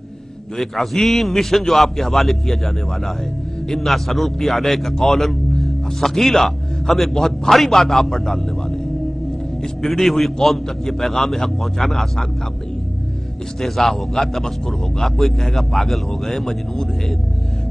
जो एक अजीम मिशन जो आपके हवाले किया जाने वाला है। इन्ना सनुल्की आलय का कौलन सकीला, हम एक बहुत भारी बात आप पर डालने वाले हैं। इस बिगड़ी हुई कौम तक ये पैगाम हक पहुंचाना आसान काम नहीं है। इस्तेजा होगा, तमस्कुर होगा, कोई कहेगा पागल हो गए, मजनून है।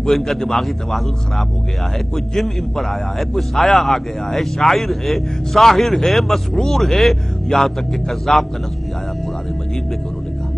कोई इनका दिमागी तवाजुन खराब हो गया है, कोई जिन इन पर आया है, कोई साया आ गया है, शायर है, साहिर है मसरूर है। यहाँ तक कि कज्जाब का लफ्ज भी आया पुराने मजीद में कि उन्होंने कहा।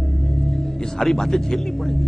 ये सारी बातें झेलनी पड़ेगी।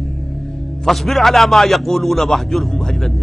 फसबिर अलामा यकूलून वहजुर हज़रत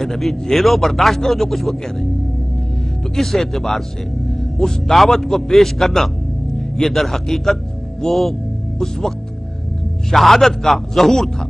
ए नबी झेलो बर्दाश्त करो जो कुछ वो कह रहे हैं। तो इस एतबार से उस दावत को पेश करना, ये दर हकीकत, वो उस वक्त शहादत का जहूर था।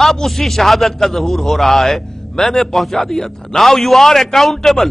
अब उसी शहादत का जहूर हो रहा है, मैंने पहुँचा दिया था। Now you are accountable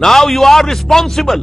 now you are responsible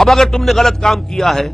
अब अगर तुमने गलत काम किया है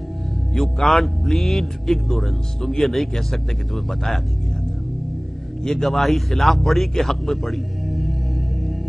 यू कांट प्लीड इग्नोरेंस तुम ये नहीं कह सकते कि तुम्हें बताया नहीं गया था। ये गवाही खिलाफ पड़ी कि हक में पड़ी?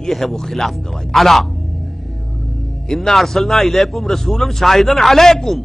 ये है वो खिलाफ गवाही। अला। इन्ना अरसलना इलेकुम रसूलन शाहिदन अलैकुम।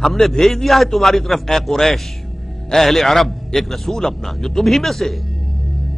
हमने भेज दिया है तुम्हारी तरफ़, ए कुरैश, अहले अरब, एक रसूल अपना, जो तुम ही में से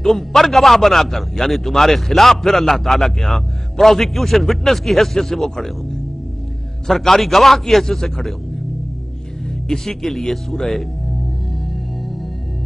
तुम पर गवाह बनाकर, यानी तुम्हारे खिलाफ फिर अल्लाह ताला के यहाँ प्रोसिक्यूशन विटनेस की हैसियत से वो खड़े होंगे। सरकारी गवाह की हैसियत से खड़े होंगे। इसी के लिए सूरह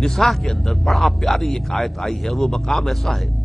निसाह के अंदर बड़ा प्यारी एक आयत आई है, और वो मकाम ऐसा है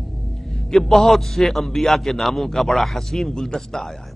कि बहुत से अंबिया के नामों का बड़ा हसीन गुलदस्ता आया है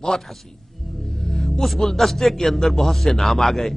बहुत हसीन। उस गुलदस्ते के अंदर बहुत से नाम आ गए।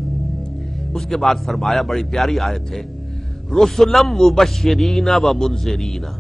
उसके बाद फरमाया, बड़ी प्यारी आयत है, रसुलम मुबशरीना व मुंजरीना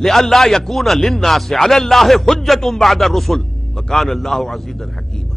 ले अल्लाह यकून लिन्ना से अल्लाह हुज्जतुम बाद रसुल। वकान अल्लाह अजीदन हकीमा।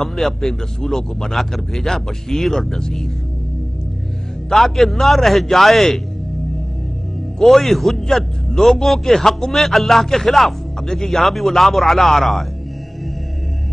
हमने अपने इन रसूलों को बनाकर भेजा, बशीर और नजीर। ताकि न रह जाए कोई हुज्जत लोगों के हक में अल्लाह के खिलाफ। अब देखिए, यहाँ भी वो लाम और आला आ रहा है।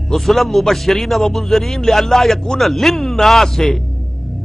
रसुलम मुबशरीन व मुंजरीन ले अल्लाह यकून लिन्ना से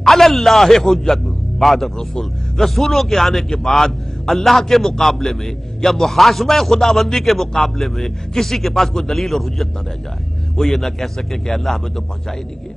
अल्लाह हुज्जत। बाद रसूल। रसूलों के आने के बाद अल्लाह के मुकाबले में या मुहासबा खुदाबंदी के मुकाबले में किसी के पास कोई दलील और हुज्जत ना रह जाए। वो ये ना कह सके कि अल्लाह हमें तो पहुँचा ही नहीं गया।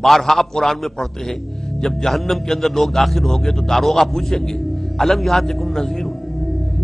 बारहा आप कुरान में पढ़ते हैं, जब जहन्नम के अंदर लोग दाखिल होंगे तो दारोगा पूछेंगे अलम याद नजीर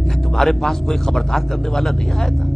क्या तुम्हारे पास कोई खबरदार करने वाला नहीं आया था?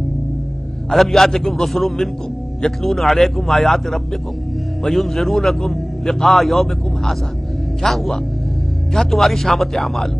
अलम याद रसुल मिनकुम, यतलून अलैकुम आयात रब्बिकुम वयुन जरूनकुम लिका यौमिकुम हाजा। क्या हुआ? क्या तुम्हारी शामत अमाल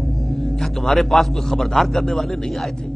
क्या तुम्हारे पास कोई खबरदार करने वाले नहीं आए थे?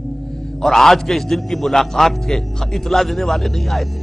और आज के इस दिन की मुलाकात के इतला देने वाले नहीं आए थे?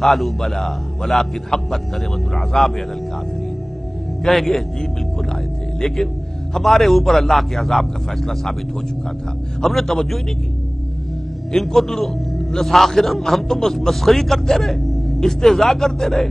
कालू बला, वलाकिन हकबत करे मतुलाजाब कहेंगे, जी, बिल्कुल आए थे। लेकिन हमारे ऊपर अल्लाह के अजाब का फैसला साबित हो चुका था। हमने तवज्जो ही नहीं की। इनको तो हम तो बस मस्खरी करते रहे, इस्तेजा करते रहे,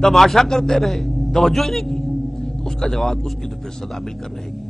तमाशा करते रहे, तवज्जो ही नहीं की। तो उसका जवाब उसकी तो फिर सदा मिलकर रहेगी।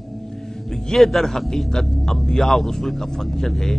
तो ये दर हकीकत अंबिया और रसुल का फ़ंक्शन है,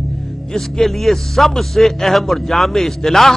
जिसके लिए सबसे अहम और जाम इस्तेलाह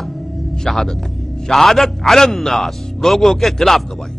शहादत शहादत अलन्नास लोगों के खिलाफ गवाही।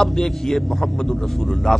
अब देखिए मोहम्मद रसूलुल्लाह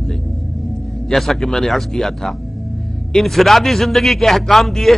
ने, जैसा कि मैंने अर्ज़ किया था, इनफरादी ज़िंदगी के अहकाम दिए,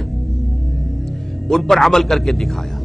उन पर अमल करके दिखाया।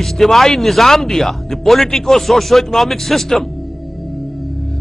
इज्तमाही निज़ाम दिया पोलिटिको सोशो इकोनॉमिक सिस्टम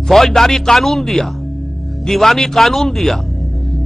फौजदारी कानून दिया, दीवानी कानून दिया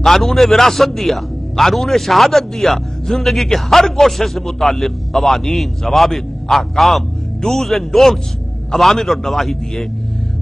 कानून विरासत दिया कानून शहादत दिया, ज़िंदगी के हर गोशे से मुतालिक कवानीन जवाब आकाम डूज एंड डोंट्स अवामिर और नवाही दिए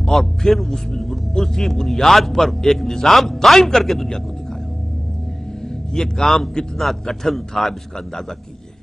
और फिर उस उसी बुनियाद पर एक निज़ाम कायम करके दुनिया को दिखाया। ये काम कितना कठिन था अब इसका अंदाज़ा कीजिए।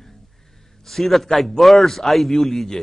सीरत का एक बर्ड्स आई व्यू लीजिए।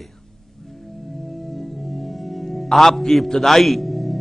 आपकी इब्तदाई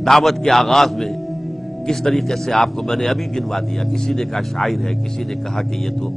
दावत के आगाज़ में किस तरीके से आपको मैंने अभी गिनवा दिया, किसी ने कहा शायर है, किसी ने कहा कि ये तो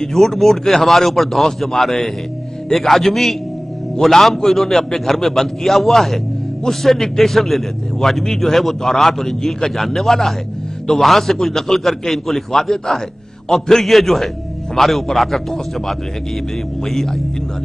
ये झूठ मूठ के हमारे ऊपर धौस जमा रहे हैं। एक आजमी गुलाम को इन्होंने अपने घर में बंद किया हुआ है। उससे डिक्टेशन ले लेते हैं। वो अजमी जो है, वो तौरात और इंजील का जानने वाला है। तो वहाँ से कुछ नकल करके इनको लिखवा देता है। और फिर ये जो है, हमारे ऊपर आकर तोस से बात रहे हैं कि ये मेरी वही आई। इन्ना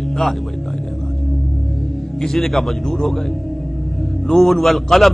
किसी ने कहा, मजनून हो गए। नून वल कलम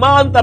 मानता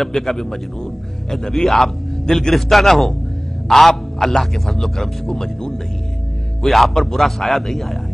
रब्बे का भी मजनून। ए नबी, आप दिल गिरफ्ता ना हो। आप अल्लाह के फजल करम से कोई मजनून नहीं है। कोई आप पर बुरा साया नहीं आया है।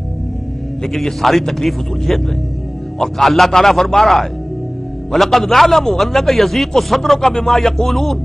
लेकिन ये सारी तकलीफ़ हजूर झेल रहे और अल्लाह ताला फरमा रहा है, वलकद नालमू अन्न का यजीक सदरों का बिमा यकूलून।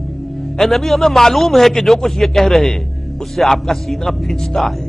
ए नबी, हमें मालूम है कि जो कुछ ये कह रहे हैं, उससे आपका सीना फिंचता है,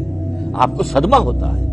आपको सदमा होता है।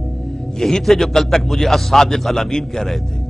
यही थे जो कल तक मुझे असादिक अमीन कह रहे थे।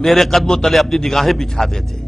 मेरे कदमों तले अपनी निगाहें बिछाते थे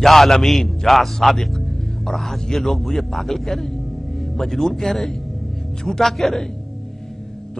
जा अलमीन जा सादिक और आज ये लोग मुझे पागल कह रहे हैं, मजनून कह रहे हैं, झूठा कह रहे हैं।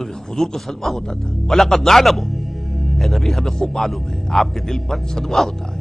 तो हजूर को सदमा होता था। वलाकत नालमो। नबी, हमें खूब मालूम है, आपके दिल पर सदमा होता है।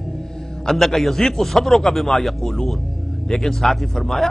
अंदर का यजीक को सदरों का बिमा यकूलून। लेकिन साथ ही फरमाया,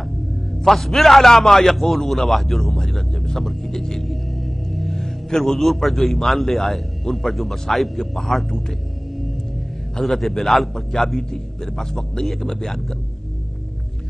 फसबिर अलामा यकूलून वाहजुरहुम हज़रत जब सब्र कीजिए, झेलिए। फिर हुजूर पर जो ईमान ले आए, उन पर जो मसाइब के पहाड़ टूटे। हज़रत बिलाल पर क्या बीती? मेरे पास वक्त नहीं है कि मैं बयान करूँ।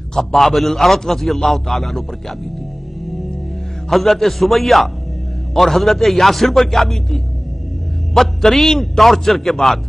खब्बाब रज़ी अल्लाह तु पर क्या बीती? हज़रत सुमैया और हज़रत यासिर पर क्या बीती? बदतरीन टॉर्चर के बाद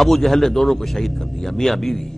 अबू जहल ने दोनों को शहीद कर दिया। मियाँ बीवी,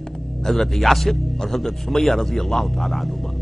हज़रत यासिर और हज़रत सुमैया रज़ी अल्लाह तुमा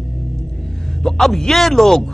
तो अब ये लोग,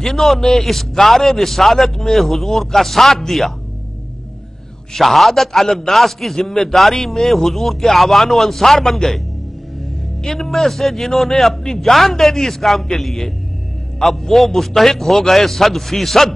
जिन्होंने इस कार रिसालत में हुजूर का साथ दिया, शहादत अलनास की ज़िम्मेदारी में हुजूर के आवान अंसार बन गए। इनमें से जिन्होंने अपनी जान दे दी इस काम के लिए अब वो मुस्तक हो गए सद फ़ीसद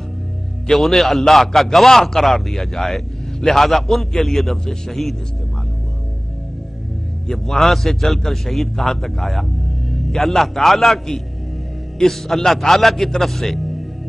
कि उन्हें अल्लाह का गवाह करार दिया जाए। लिहाजा उनके लिए लफ्ज शहीद इस्तेमाल हुआ। ये वहाँ से चलकर शहीद कहाँ तक आया? कि अल्लाह ताला की, इस अल्लाह ताला की तरफ़ से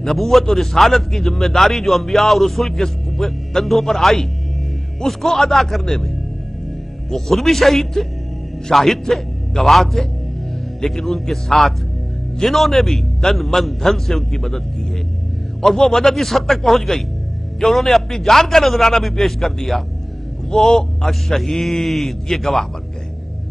नबूत और रिसालत की ज़िम्मेदारी जो अंबिया और रसुल के कंधों पर आई, उसको अदा करने में वो खुद भी शहीद थे, शाहिद थे, गवाह थे, लेकिन उनके साथ जिन्होंने भी तन मन, धन से उनकी मदद की है। और वो मदद इस हद तक पहुँच गई कि उन्होंने अपनी जान का नजराना भी पेश कर दिया। वो अशहीद, ये गवाह बन गए।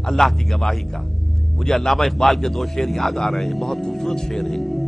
अल्लाह की गवाही का। मुझे अलामा इकबाल के दो शेर याद आ रहे हैं, बहुत खूबसूरत शेर है।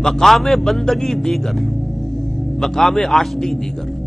मकाम बंदगी दीगर, मकाम आशकी दीगर।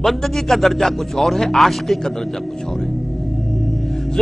बंदगी का दर्जा कुछ और है, आशकी का दर्जा कुछ और है।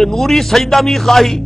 नूरी सजदा मी खाही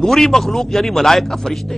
नूरी मखलूक यानी मलायका फरिश्ते।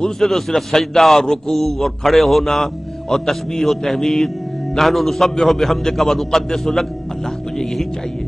उनसे तो सिर्फ़ सजदा और रुकू और खड़े होना और तस्वीर हो तहमीद। नानो नुसब हो बेहमद का वनुकद सुलग अल्लाह तुझे यही चाहिए।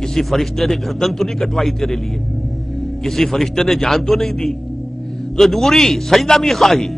किसी फरिश्ते ने गर्दन तो नहीं कटवाई तेरे लिए। किसी फरिश्ते ने जान तो नहीं दी। तो नूरी सजदा मी खाही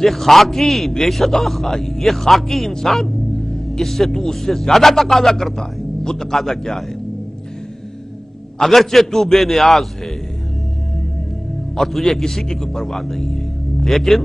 से खाकी, बेशदा खाही ये खाकी इंसान, इससे तू उससे ज़्यादा तकाजा करता है। वो तकाजा क्या है? अगरचे तू बेनियाज है, और तुझे किसी की कोई परवाह नहीं है। लेकिन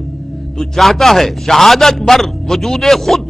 तू चाहता है शहादत बर वजूद खुद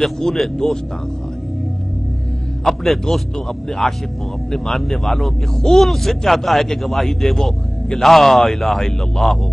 से खूने दोस्ता अपने दोस्तों, अपने आशिकों, अपने मानने वालों के खून से चाहता है कि गवाही दे वो कि ला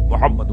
मोहम्मद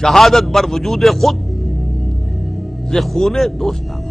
शहादत बर वजूद खुद से खूने दोस्ता खाई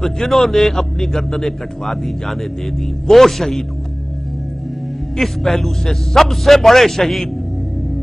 तो जिन्होंने अपनी गर्दनें कटवा दी, जाने दे दी, वो शहीद हुए। इस पहलू से सबसे बड़े शहीद,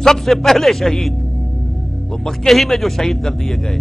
सबसे पहले शहीद, वो मक्के ही में जो शहीद कर दिए गए,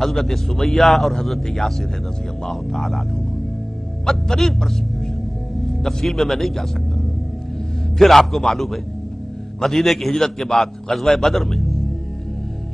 हज़रत सुमैया और हज़रत यासिर है रज़ी अल्लाह बदतरीन प्रोसिक्यूशन तफसील में मैं नहीं जा सकता। फिर आपको मालूम है, मदीने की हिजरत के बाद गजवा बदर में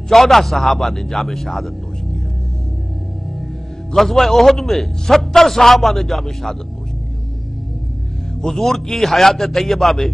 चौदह सहाबा ने जाम शहादत गजवा ओहद में सत्तर साहबा ने जाम शहादत हुजूर की हयात तैयबा में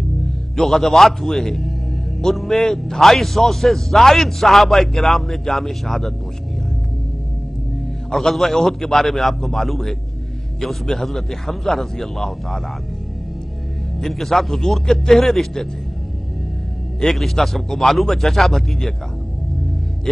जो गजवात हुए हैं, उनमें ढाई सौ से जायद साहबा किराम ने जाम शहादत नोश किया है। और गजवा ओहद के बारे में आपको मालूम है कि उसमें हज़रत हमजा रज़ी अल्लाह तन जिनके साथ हजूर के तेहरे रिश्ते थे। एक रिश्ता सबको मालूम है, चचा भतीजे का।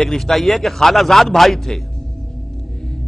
एक रिश्ता यह है कि खालाजाद भाई थे।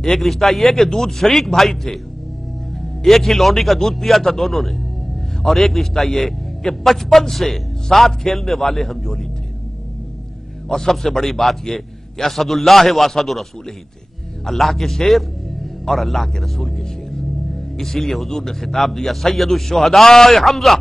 एक रिश्ता यह कि दूध शरीक भाई थे। एक ही लौंडी का दूध पिया था दोनों ने। और एक रिश्ता यह कि बचपन से साथ खेलने वाले हम जोली थे। और सबसे बड़ी बात यह कि असदुल्लाह व असद रसूल ही थे। अल्लाह के शेर और अल्लाह के रसूल के शेर। इसीलिए हुजूर ने खिताब दिया सैयदुलशहदाय हमजा।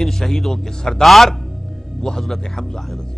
इन शहीदों के सरदार, वो हज़रत हमजा है रज़ी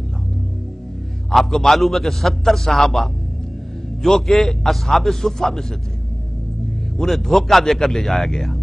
आपको मालूम है कि सत्तर साहबा जो कि असहाब सुफा में से थे, उन्हें धोखा देकर ले जाया गया।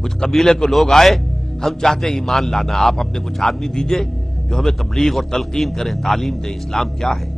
कुछ कबीले को लोग आए, हम चाहते ईमान लाना, आप अपने कुछ आदमी दीजिए जो हमें तबलीग और तलकीन करें, तालीम दें, इस्लाम क्या है?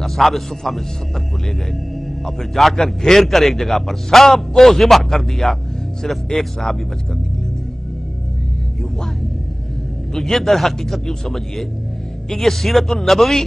असाब सुफा में सत्तर को ले गए और फिर जाकर घेर कर एक जगह पर सबको जिबा कर दिया, सिर्फ़ एक सहाबी बचकर निकले थे। हुआ है। तो ये दर हकीकत यूँ समझिए कि ये सीरत नबवी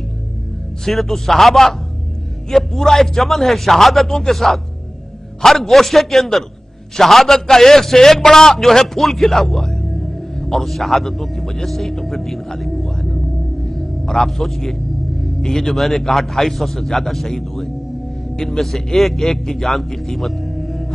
सीरत सहाबा ये पूरा एक चमन है शहादतों के साथ। हर गोशे के अंदर शहादत का एक से एक बड़ा जो है फूल खिला हुआ है। और उस शहादतों की वजह से ही तो फिर दीन गालिब हुआ है ना। और आप सोचिए ये जो मैंने कहा ढाई सौ से ज़्यादा शहीद हुए, इनमें से एक एक की जान की कीमत,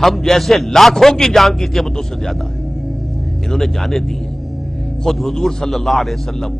हम जैसे लाखों की जान की कीमतों से ज़्यादा है। इन्होंने जाने दी है। खुद हजूर वसल्लम,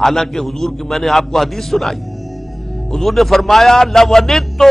हालाँकि हजूर की मैंने आपको हदीस सुनाई हजूर ने फरमाया लवदित तो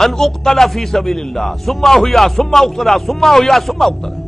अन उक्तला फ़ी सबीलिल्लाह। सुम्मा हुआ सुम्मा उक्तला, सुम्मा हुआ सुम्मा उक्तला।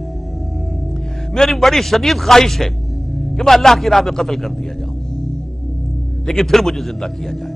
मेरी बड़ी शदीद ख्वाहिश है कि मैं अल्लाह की राह में कत्ल कर दिया जाऊँ। लेकिन फिर मुझे ज़िंदा किया जाए।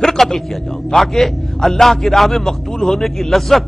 फिर कत्ल किया जाऊँ, ताकि अल्लाह की राह में मकतूल होने की लज्जत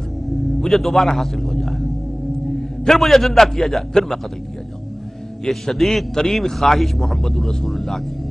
मुझे दोबारा हासिल हो जाए। फिर मुझे ज़िंदा किया जाए, फिर मैं कत्ल किया जाऊँ। ये शदीद तरीन ख्वाहिश मोहम्मद रसूलुल्लाह की।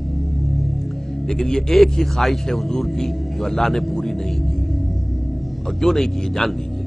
लेकिन ये एक ही ख्वाहिश है हजूर की, जो अल्लाह ने पूरी नहीं की। और क्यों नहीं की जान लीजिए।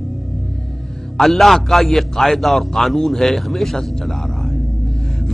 अल्लाह का ये कायदा और कानून है, हमेशा से चला आ रहा है।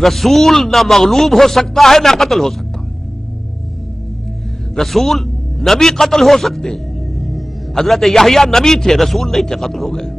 रसूल ना मगलूब हो सकता है, ना कत्ल हो सकता है। रसूल नबी कत्ल हो सकते हैं। हज़रत याहिया नबी थे, रसूल नहीं थे, कत्ल हो गए।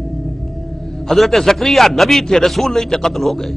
हज़रत जक्रिया नबी थे, रसूल नहीं थे, कत्ल हो गए।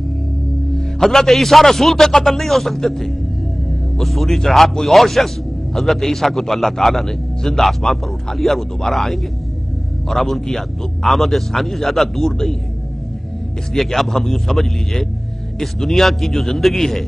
हज़रत ईसा रसूल थे, कत्ल नहीं हो सकते थे। वो सूरी चढ़ा कोई और शख्स, हज़रत ईसा को तो अल्लाह ताला ने ज़िंदा आसमान पर उठा लिया और वो दोबारा आएँगे। और अब उनकी आमद सानी ज़्यादा दूर नहीं है। इसलिए कि अब हम यूँ समझ लीजिए, इस दुनिया की जो ज़िंदगी है,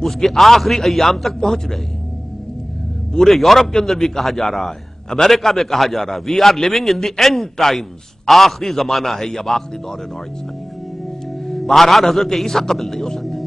उसके आखिरी अयाम तक पहुँच रहे हैं। पूरे यूरोप के अंदर भी कहा जा रहा है, अमेरिका में कहा जा रहा है we are living in the end times आखिरी जमाना है अब आखिरी दौर है नौ इंसानी का। बहरहाल हज़रत ईसा कत्ल नहीं हो सकते।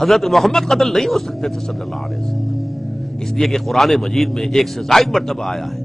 हज़रत मोहम्मद कतल नहीं हो सकते थे सल्लल्लाहु अलैहि वसल्लम। इसलिए कि कुरान मजीद में एक से जायद मरतबा आया है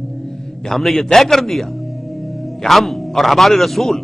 कि हमने ये तय कर दिया कि हम और हमारे रसूल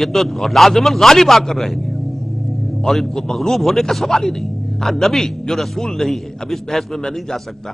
ये तो लाजमन गालिब आकर रहेंगे। और इनको मगलूब होने का सवाल ही नहीं। हाँ नबी जो रसूल नहीं है। अब इस बहस में मैं नहीं जा सकता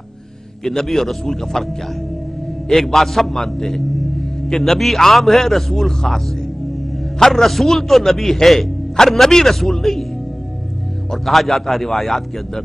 कि नबी और रसूल का फ़र्क क्या है। एक बात सब मानते हैं कि नबी आम है, रसूल खास है। हर रसूल तो नबी है, हर नबी रसूल नहीं है। और कहा जाता है रिवायात के अंदर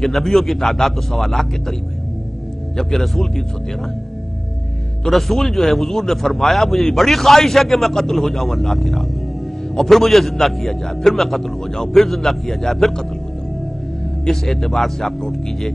कि नबियों की तादाद तो सवा लाख के करीब है, जबकि रसूल तीन सौ तेरह है। तो रसूल जो है, हजूर ने फरमाया, मुझे बड़ी ख्वाहिश है कि मैं कत्ल हो जाऊँ अल्लाह की राह में। और फिर मुझे ज़िंदा किया जाए, फिर मैं कत्ल हो जाऊँ, फिर ज़िंदा किया जाए, फिर कत्ल हो जाऊँ। इस एतबार से आप नोट कीजिए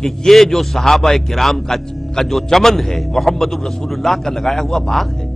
कि ये जो सहाबा किराम का का जो चमन है मोहम्मद रसूलुल्लाह का लगाया हुआ बाग है,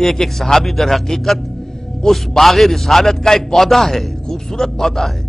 एक एक सहाबी दर हकीकत, उस बाग रिसालत का एक पौधा है, खूबसूरत पौधा है।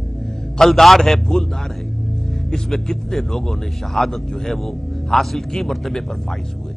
फलदार है, फूलदार है। इसमें कितने लोगों ने शहादत जो है वो हासिल की, मरतबे पर फाइज हुए।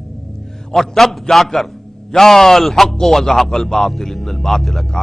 और तब जाकर जाल हक वजहकल बातिल बातिल का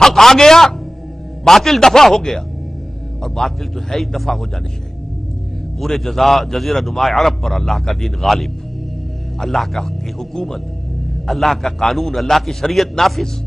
हक आ गया, बातिल दफ़ा हो गया। और बातिल तो है ही दफ़ा हो जाने से पूरे जजा जजीरा नुमा अरब पर अल्लाह का दीन गालिब। अल्लाह की हुकूमत, अल्लाह का कानून, अल्लाह की शरीयत नाफिस।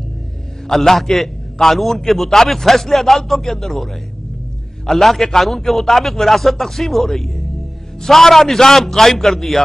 अल्लाह के कानून के मुताबिक फैसले अदालतों के अंदर हो रहे हैं। अल्लाह के कानून के मुताबिक विरासत तकसीम हो रही है। सारा निज़ाम कायम कर दिया,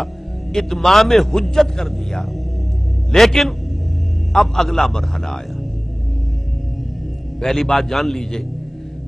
इतमाम हुज्जत कर दिया। लेकिन अब अगला मरहला आया। पहली बात जान लीजिए,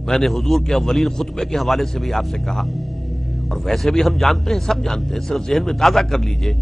मैंने हुजूर के अवलीन खुतबे के हवाले से भी आपसे कहा, और वैसे भी हम जानते हैं, सब जानते हैं, सिर्फ़ जहन में ताज़ा कर लीजिए,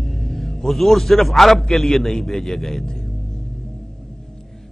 हुजूर सिर्फ़ अरब के लिए नहीं भेजे गए थे,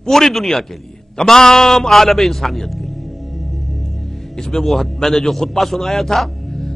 पूरी दुनिया के लिए। तमाम आलम इंसानियत के लिए। इसमें वो मैंने जो खुतबा सुनाया था,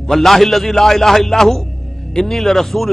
वल्लाहू इन्नी रसूल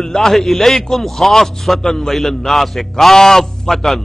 खास काफतन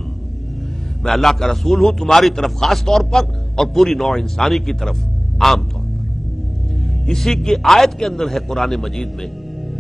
मैं अल्लाह का रसूल हूँ, तुम्हारी तरफ़ खास तौर पर और पूरी नौ इंसानी की तरफ़ आम तौर पर। इसी की आयत के अंदर है कुरान मजीद में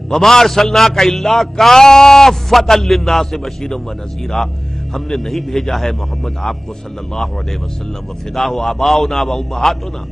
ममार सल्ला का इल्ला काफतल्लिन्ना से बशीरम व नसीरा। हमने नहीं भेजा है मोहम्मद आपको सल्लल्लाहु अलैहि वसल्लम। व फिदा हो आबाओ ना व उम्महातुना।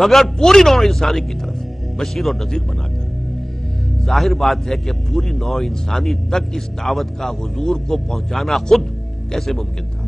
मगर पूरी नौ इंसानी की तरफ़ बशीर और नजीर बनाकर। ज़ाहिर बात है कि पूरी नौ इंसानी तक इस दावत का हुजूर को पहुंचाना खुद कैसे मुमकिन था?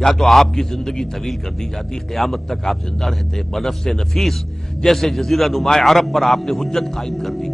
या तो आपकी ज़िंदगी तवील कर दी जाती, क्यामत तक आप ज़िंदा रहते, बनफ से नफीस, जैसे जजीरा नुमाए अरब पर आपने हजत कायम कर दी।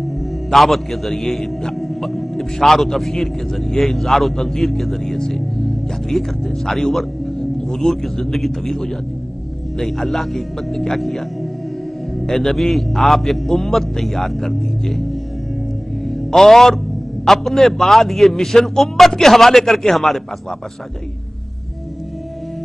दावत के ज़रिए इबशार तफशीर के ज़रिए इंजार तंजीर के ज़रिए से या तो ये करते सारी उम्र हजूर की ज़िंदगी तवील हो जाती नहीं, अल्लाह की हमत ने क्या किया? ए नबी, आप एक उम्मत तैयार कर दीजिए और अपने बाद ये मिशन उम्मत के हवाले करके हमारे पास वापस आ जाइए।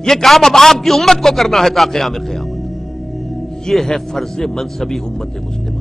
ये काम अब आपकी उम्मत को करना है ताकि आमिर ये है फ़र्ज़ मनसबी उम्मत मुस्लिम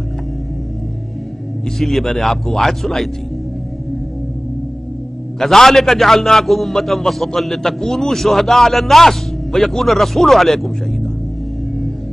इसीलिए मैंने आपको आयत सुनाई थी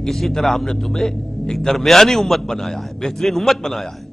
इसी तरह हमने तुम्हें एक दरमियानी उम्मत बनाया है, बेहतरीन उम्मत बनाया है,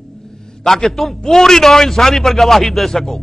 ताकि तुम पूरी नौ इंसानी पर गवाही दे सको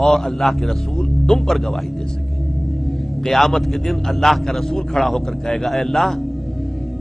और अल्लाह के रसूल तुम पर गवाही दे सके। कयामत के दिन अल्लाह का रसूल खड़ा होकर कहेगा अल्लाह,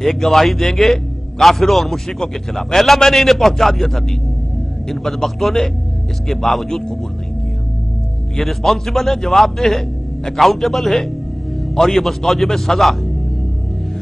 एक गवाही देंगे काफिरों और मुश्रिकों के खिलाफ। अल्लाह, मैंने इन्हें पहुँचा दिया था दीन। इन बदबख्तों ने इसके बावजूद कबूल नहीं ये रिस्पॉन्सिबल है, जवाबदेह है अकाउंटेबल है, और ये मस्तौजब सजा है।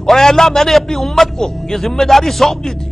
और अल्लाह, मैंने अपनी उम्मत को ये ज़िम्मेदारी सौंप दी थी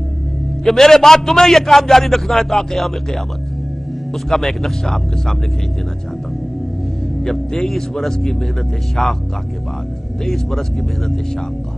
कि मेरे बाद तुम्हें यह काम जारी रखना है ताकयाम क्यामत उसका मैं एक नक्शा आपके सामने खींच देना चाहता हूँ। जब तेईस बरस की मेहनत शाख का के बाद, तेईस बरस की मेहनत शाख का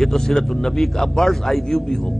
ये तो सीरत नबी का बर्ड आई व्यू भी हो।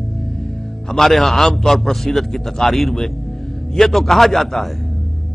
हमारे यहाँ आमतौर पर सीरत की तकारीर में यह तो कहा जाता है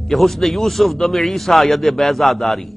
कि हुसन यूसुफ दम ईसा यद बैजादारी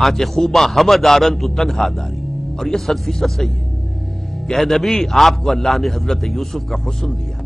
आंचे खूबा हमदारन तो तनहादारी और यह सद फ़ीसद सही है कि नबी, आपको अल्लाह ने हज़रत यूसुफ का हुसन दिया।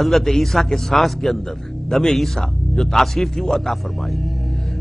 हज़रत ईसा के सांस के अंदर, दमे ईसा, जो तासीर थी वो अता फरमाई।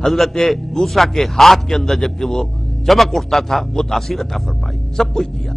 हज़रत मूसा के हाथ के अंदर जबकि वो चमक उठता था, वो तासीर अता फरमाई। सब कुछ दिया।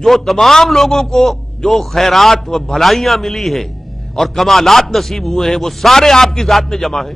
जो तमाम लोगों को, जो खैरात व भलाइयाँ मिली हैं और कमालात नसीब हुए हैं, वो सारे आपकी जात में जमा है।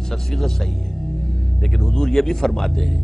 सच सही है, लेकिन हुजूर ये भी फरमाते हैं,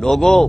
लोगों,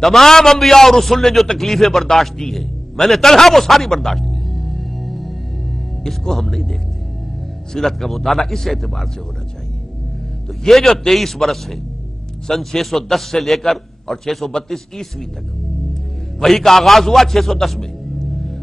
तमाम अंबिया और रसुल ने जो तकलीफें बर्दाश्त की हैं, मैंने तलहा वो सारी बर्दाश्त की इसको हम नहीं देखते। सीरत का मुताला इस एतबार से होना चाहिए। तो ये जो तेईस बरस है, सन 610 से लेकर और 632 ईस्वी तक, वही का आगाज़ हुआ 610 में।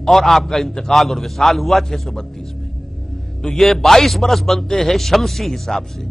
और आपका इंतकाल और विशाल हुआ 632 में। तो ये 22 बरस बनते हैं शमसी हिसाब से।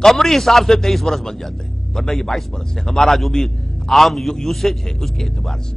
कमरी हिसाब से 23 बरस बन जाते हैं वरना ये 22 बरस है। हमारा जो भी आम यू, यूसेज है उसके एतबार से।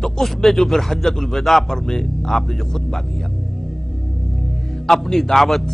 तो उसमें जो फिर हजरतुलविदा पर में आपने जो खुतबा दिया अपनी दावत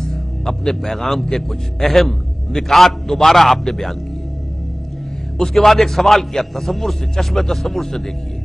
अपने पैगाम के कुछ अहम निकात दोबारा आपने बयान किए। उसके बाद एक सवाल किया तस्वुर से चश्मे तस्वुर से देखिए।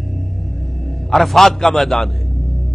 अरफात का मैदान है।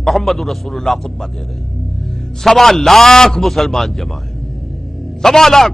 मोहम्मद रसूलुल्लाह खुतबा दे रहे हैं। सवा लाख मुसलमान जमा है। सवा लाख।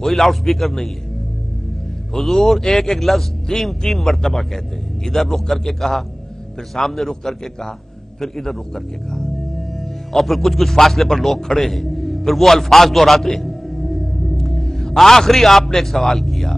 कोई लाउड स्पीकर नहीं है। हुजूर एक एक लफ्ज तीन तीन मरतबा कहते हैं। इधर रुख करके कहा, फिर सामने रुख करके कहा, फिर इधर रुख करके कहा। और फिर कुछ कुछ फासले पर लोग खड़े हैं। फिर वो अल्फाज दोहराते हैं। आखिरी आपने एक सवाल किया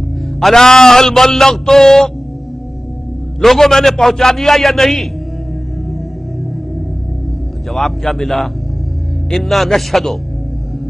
बल्लग तो लोगों मैंने पहुँचा दिया या नहीं? जवाब क्या मिला? इन्ना नशदो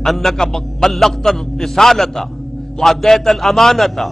अन्न का बल्लख रिसालता व अदैतल अमानता,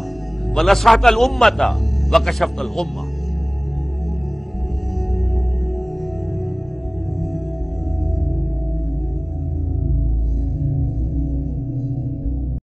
व नसातल उम्मता, व कशफतल उम्मा।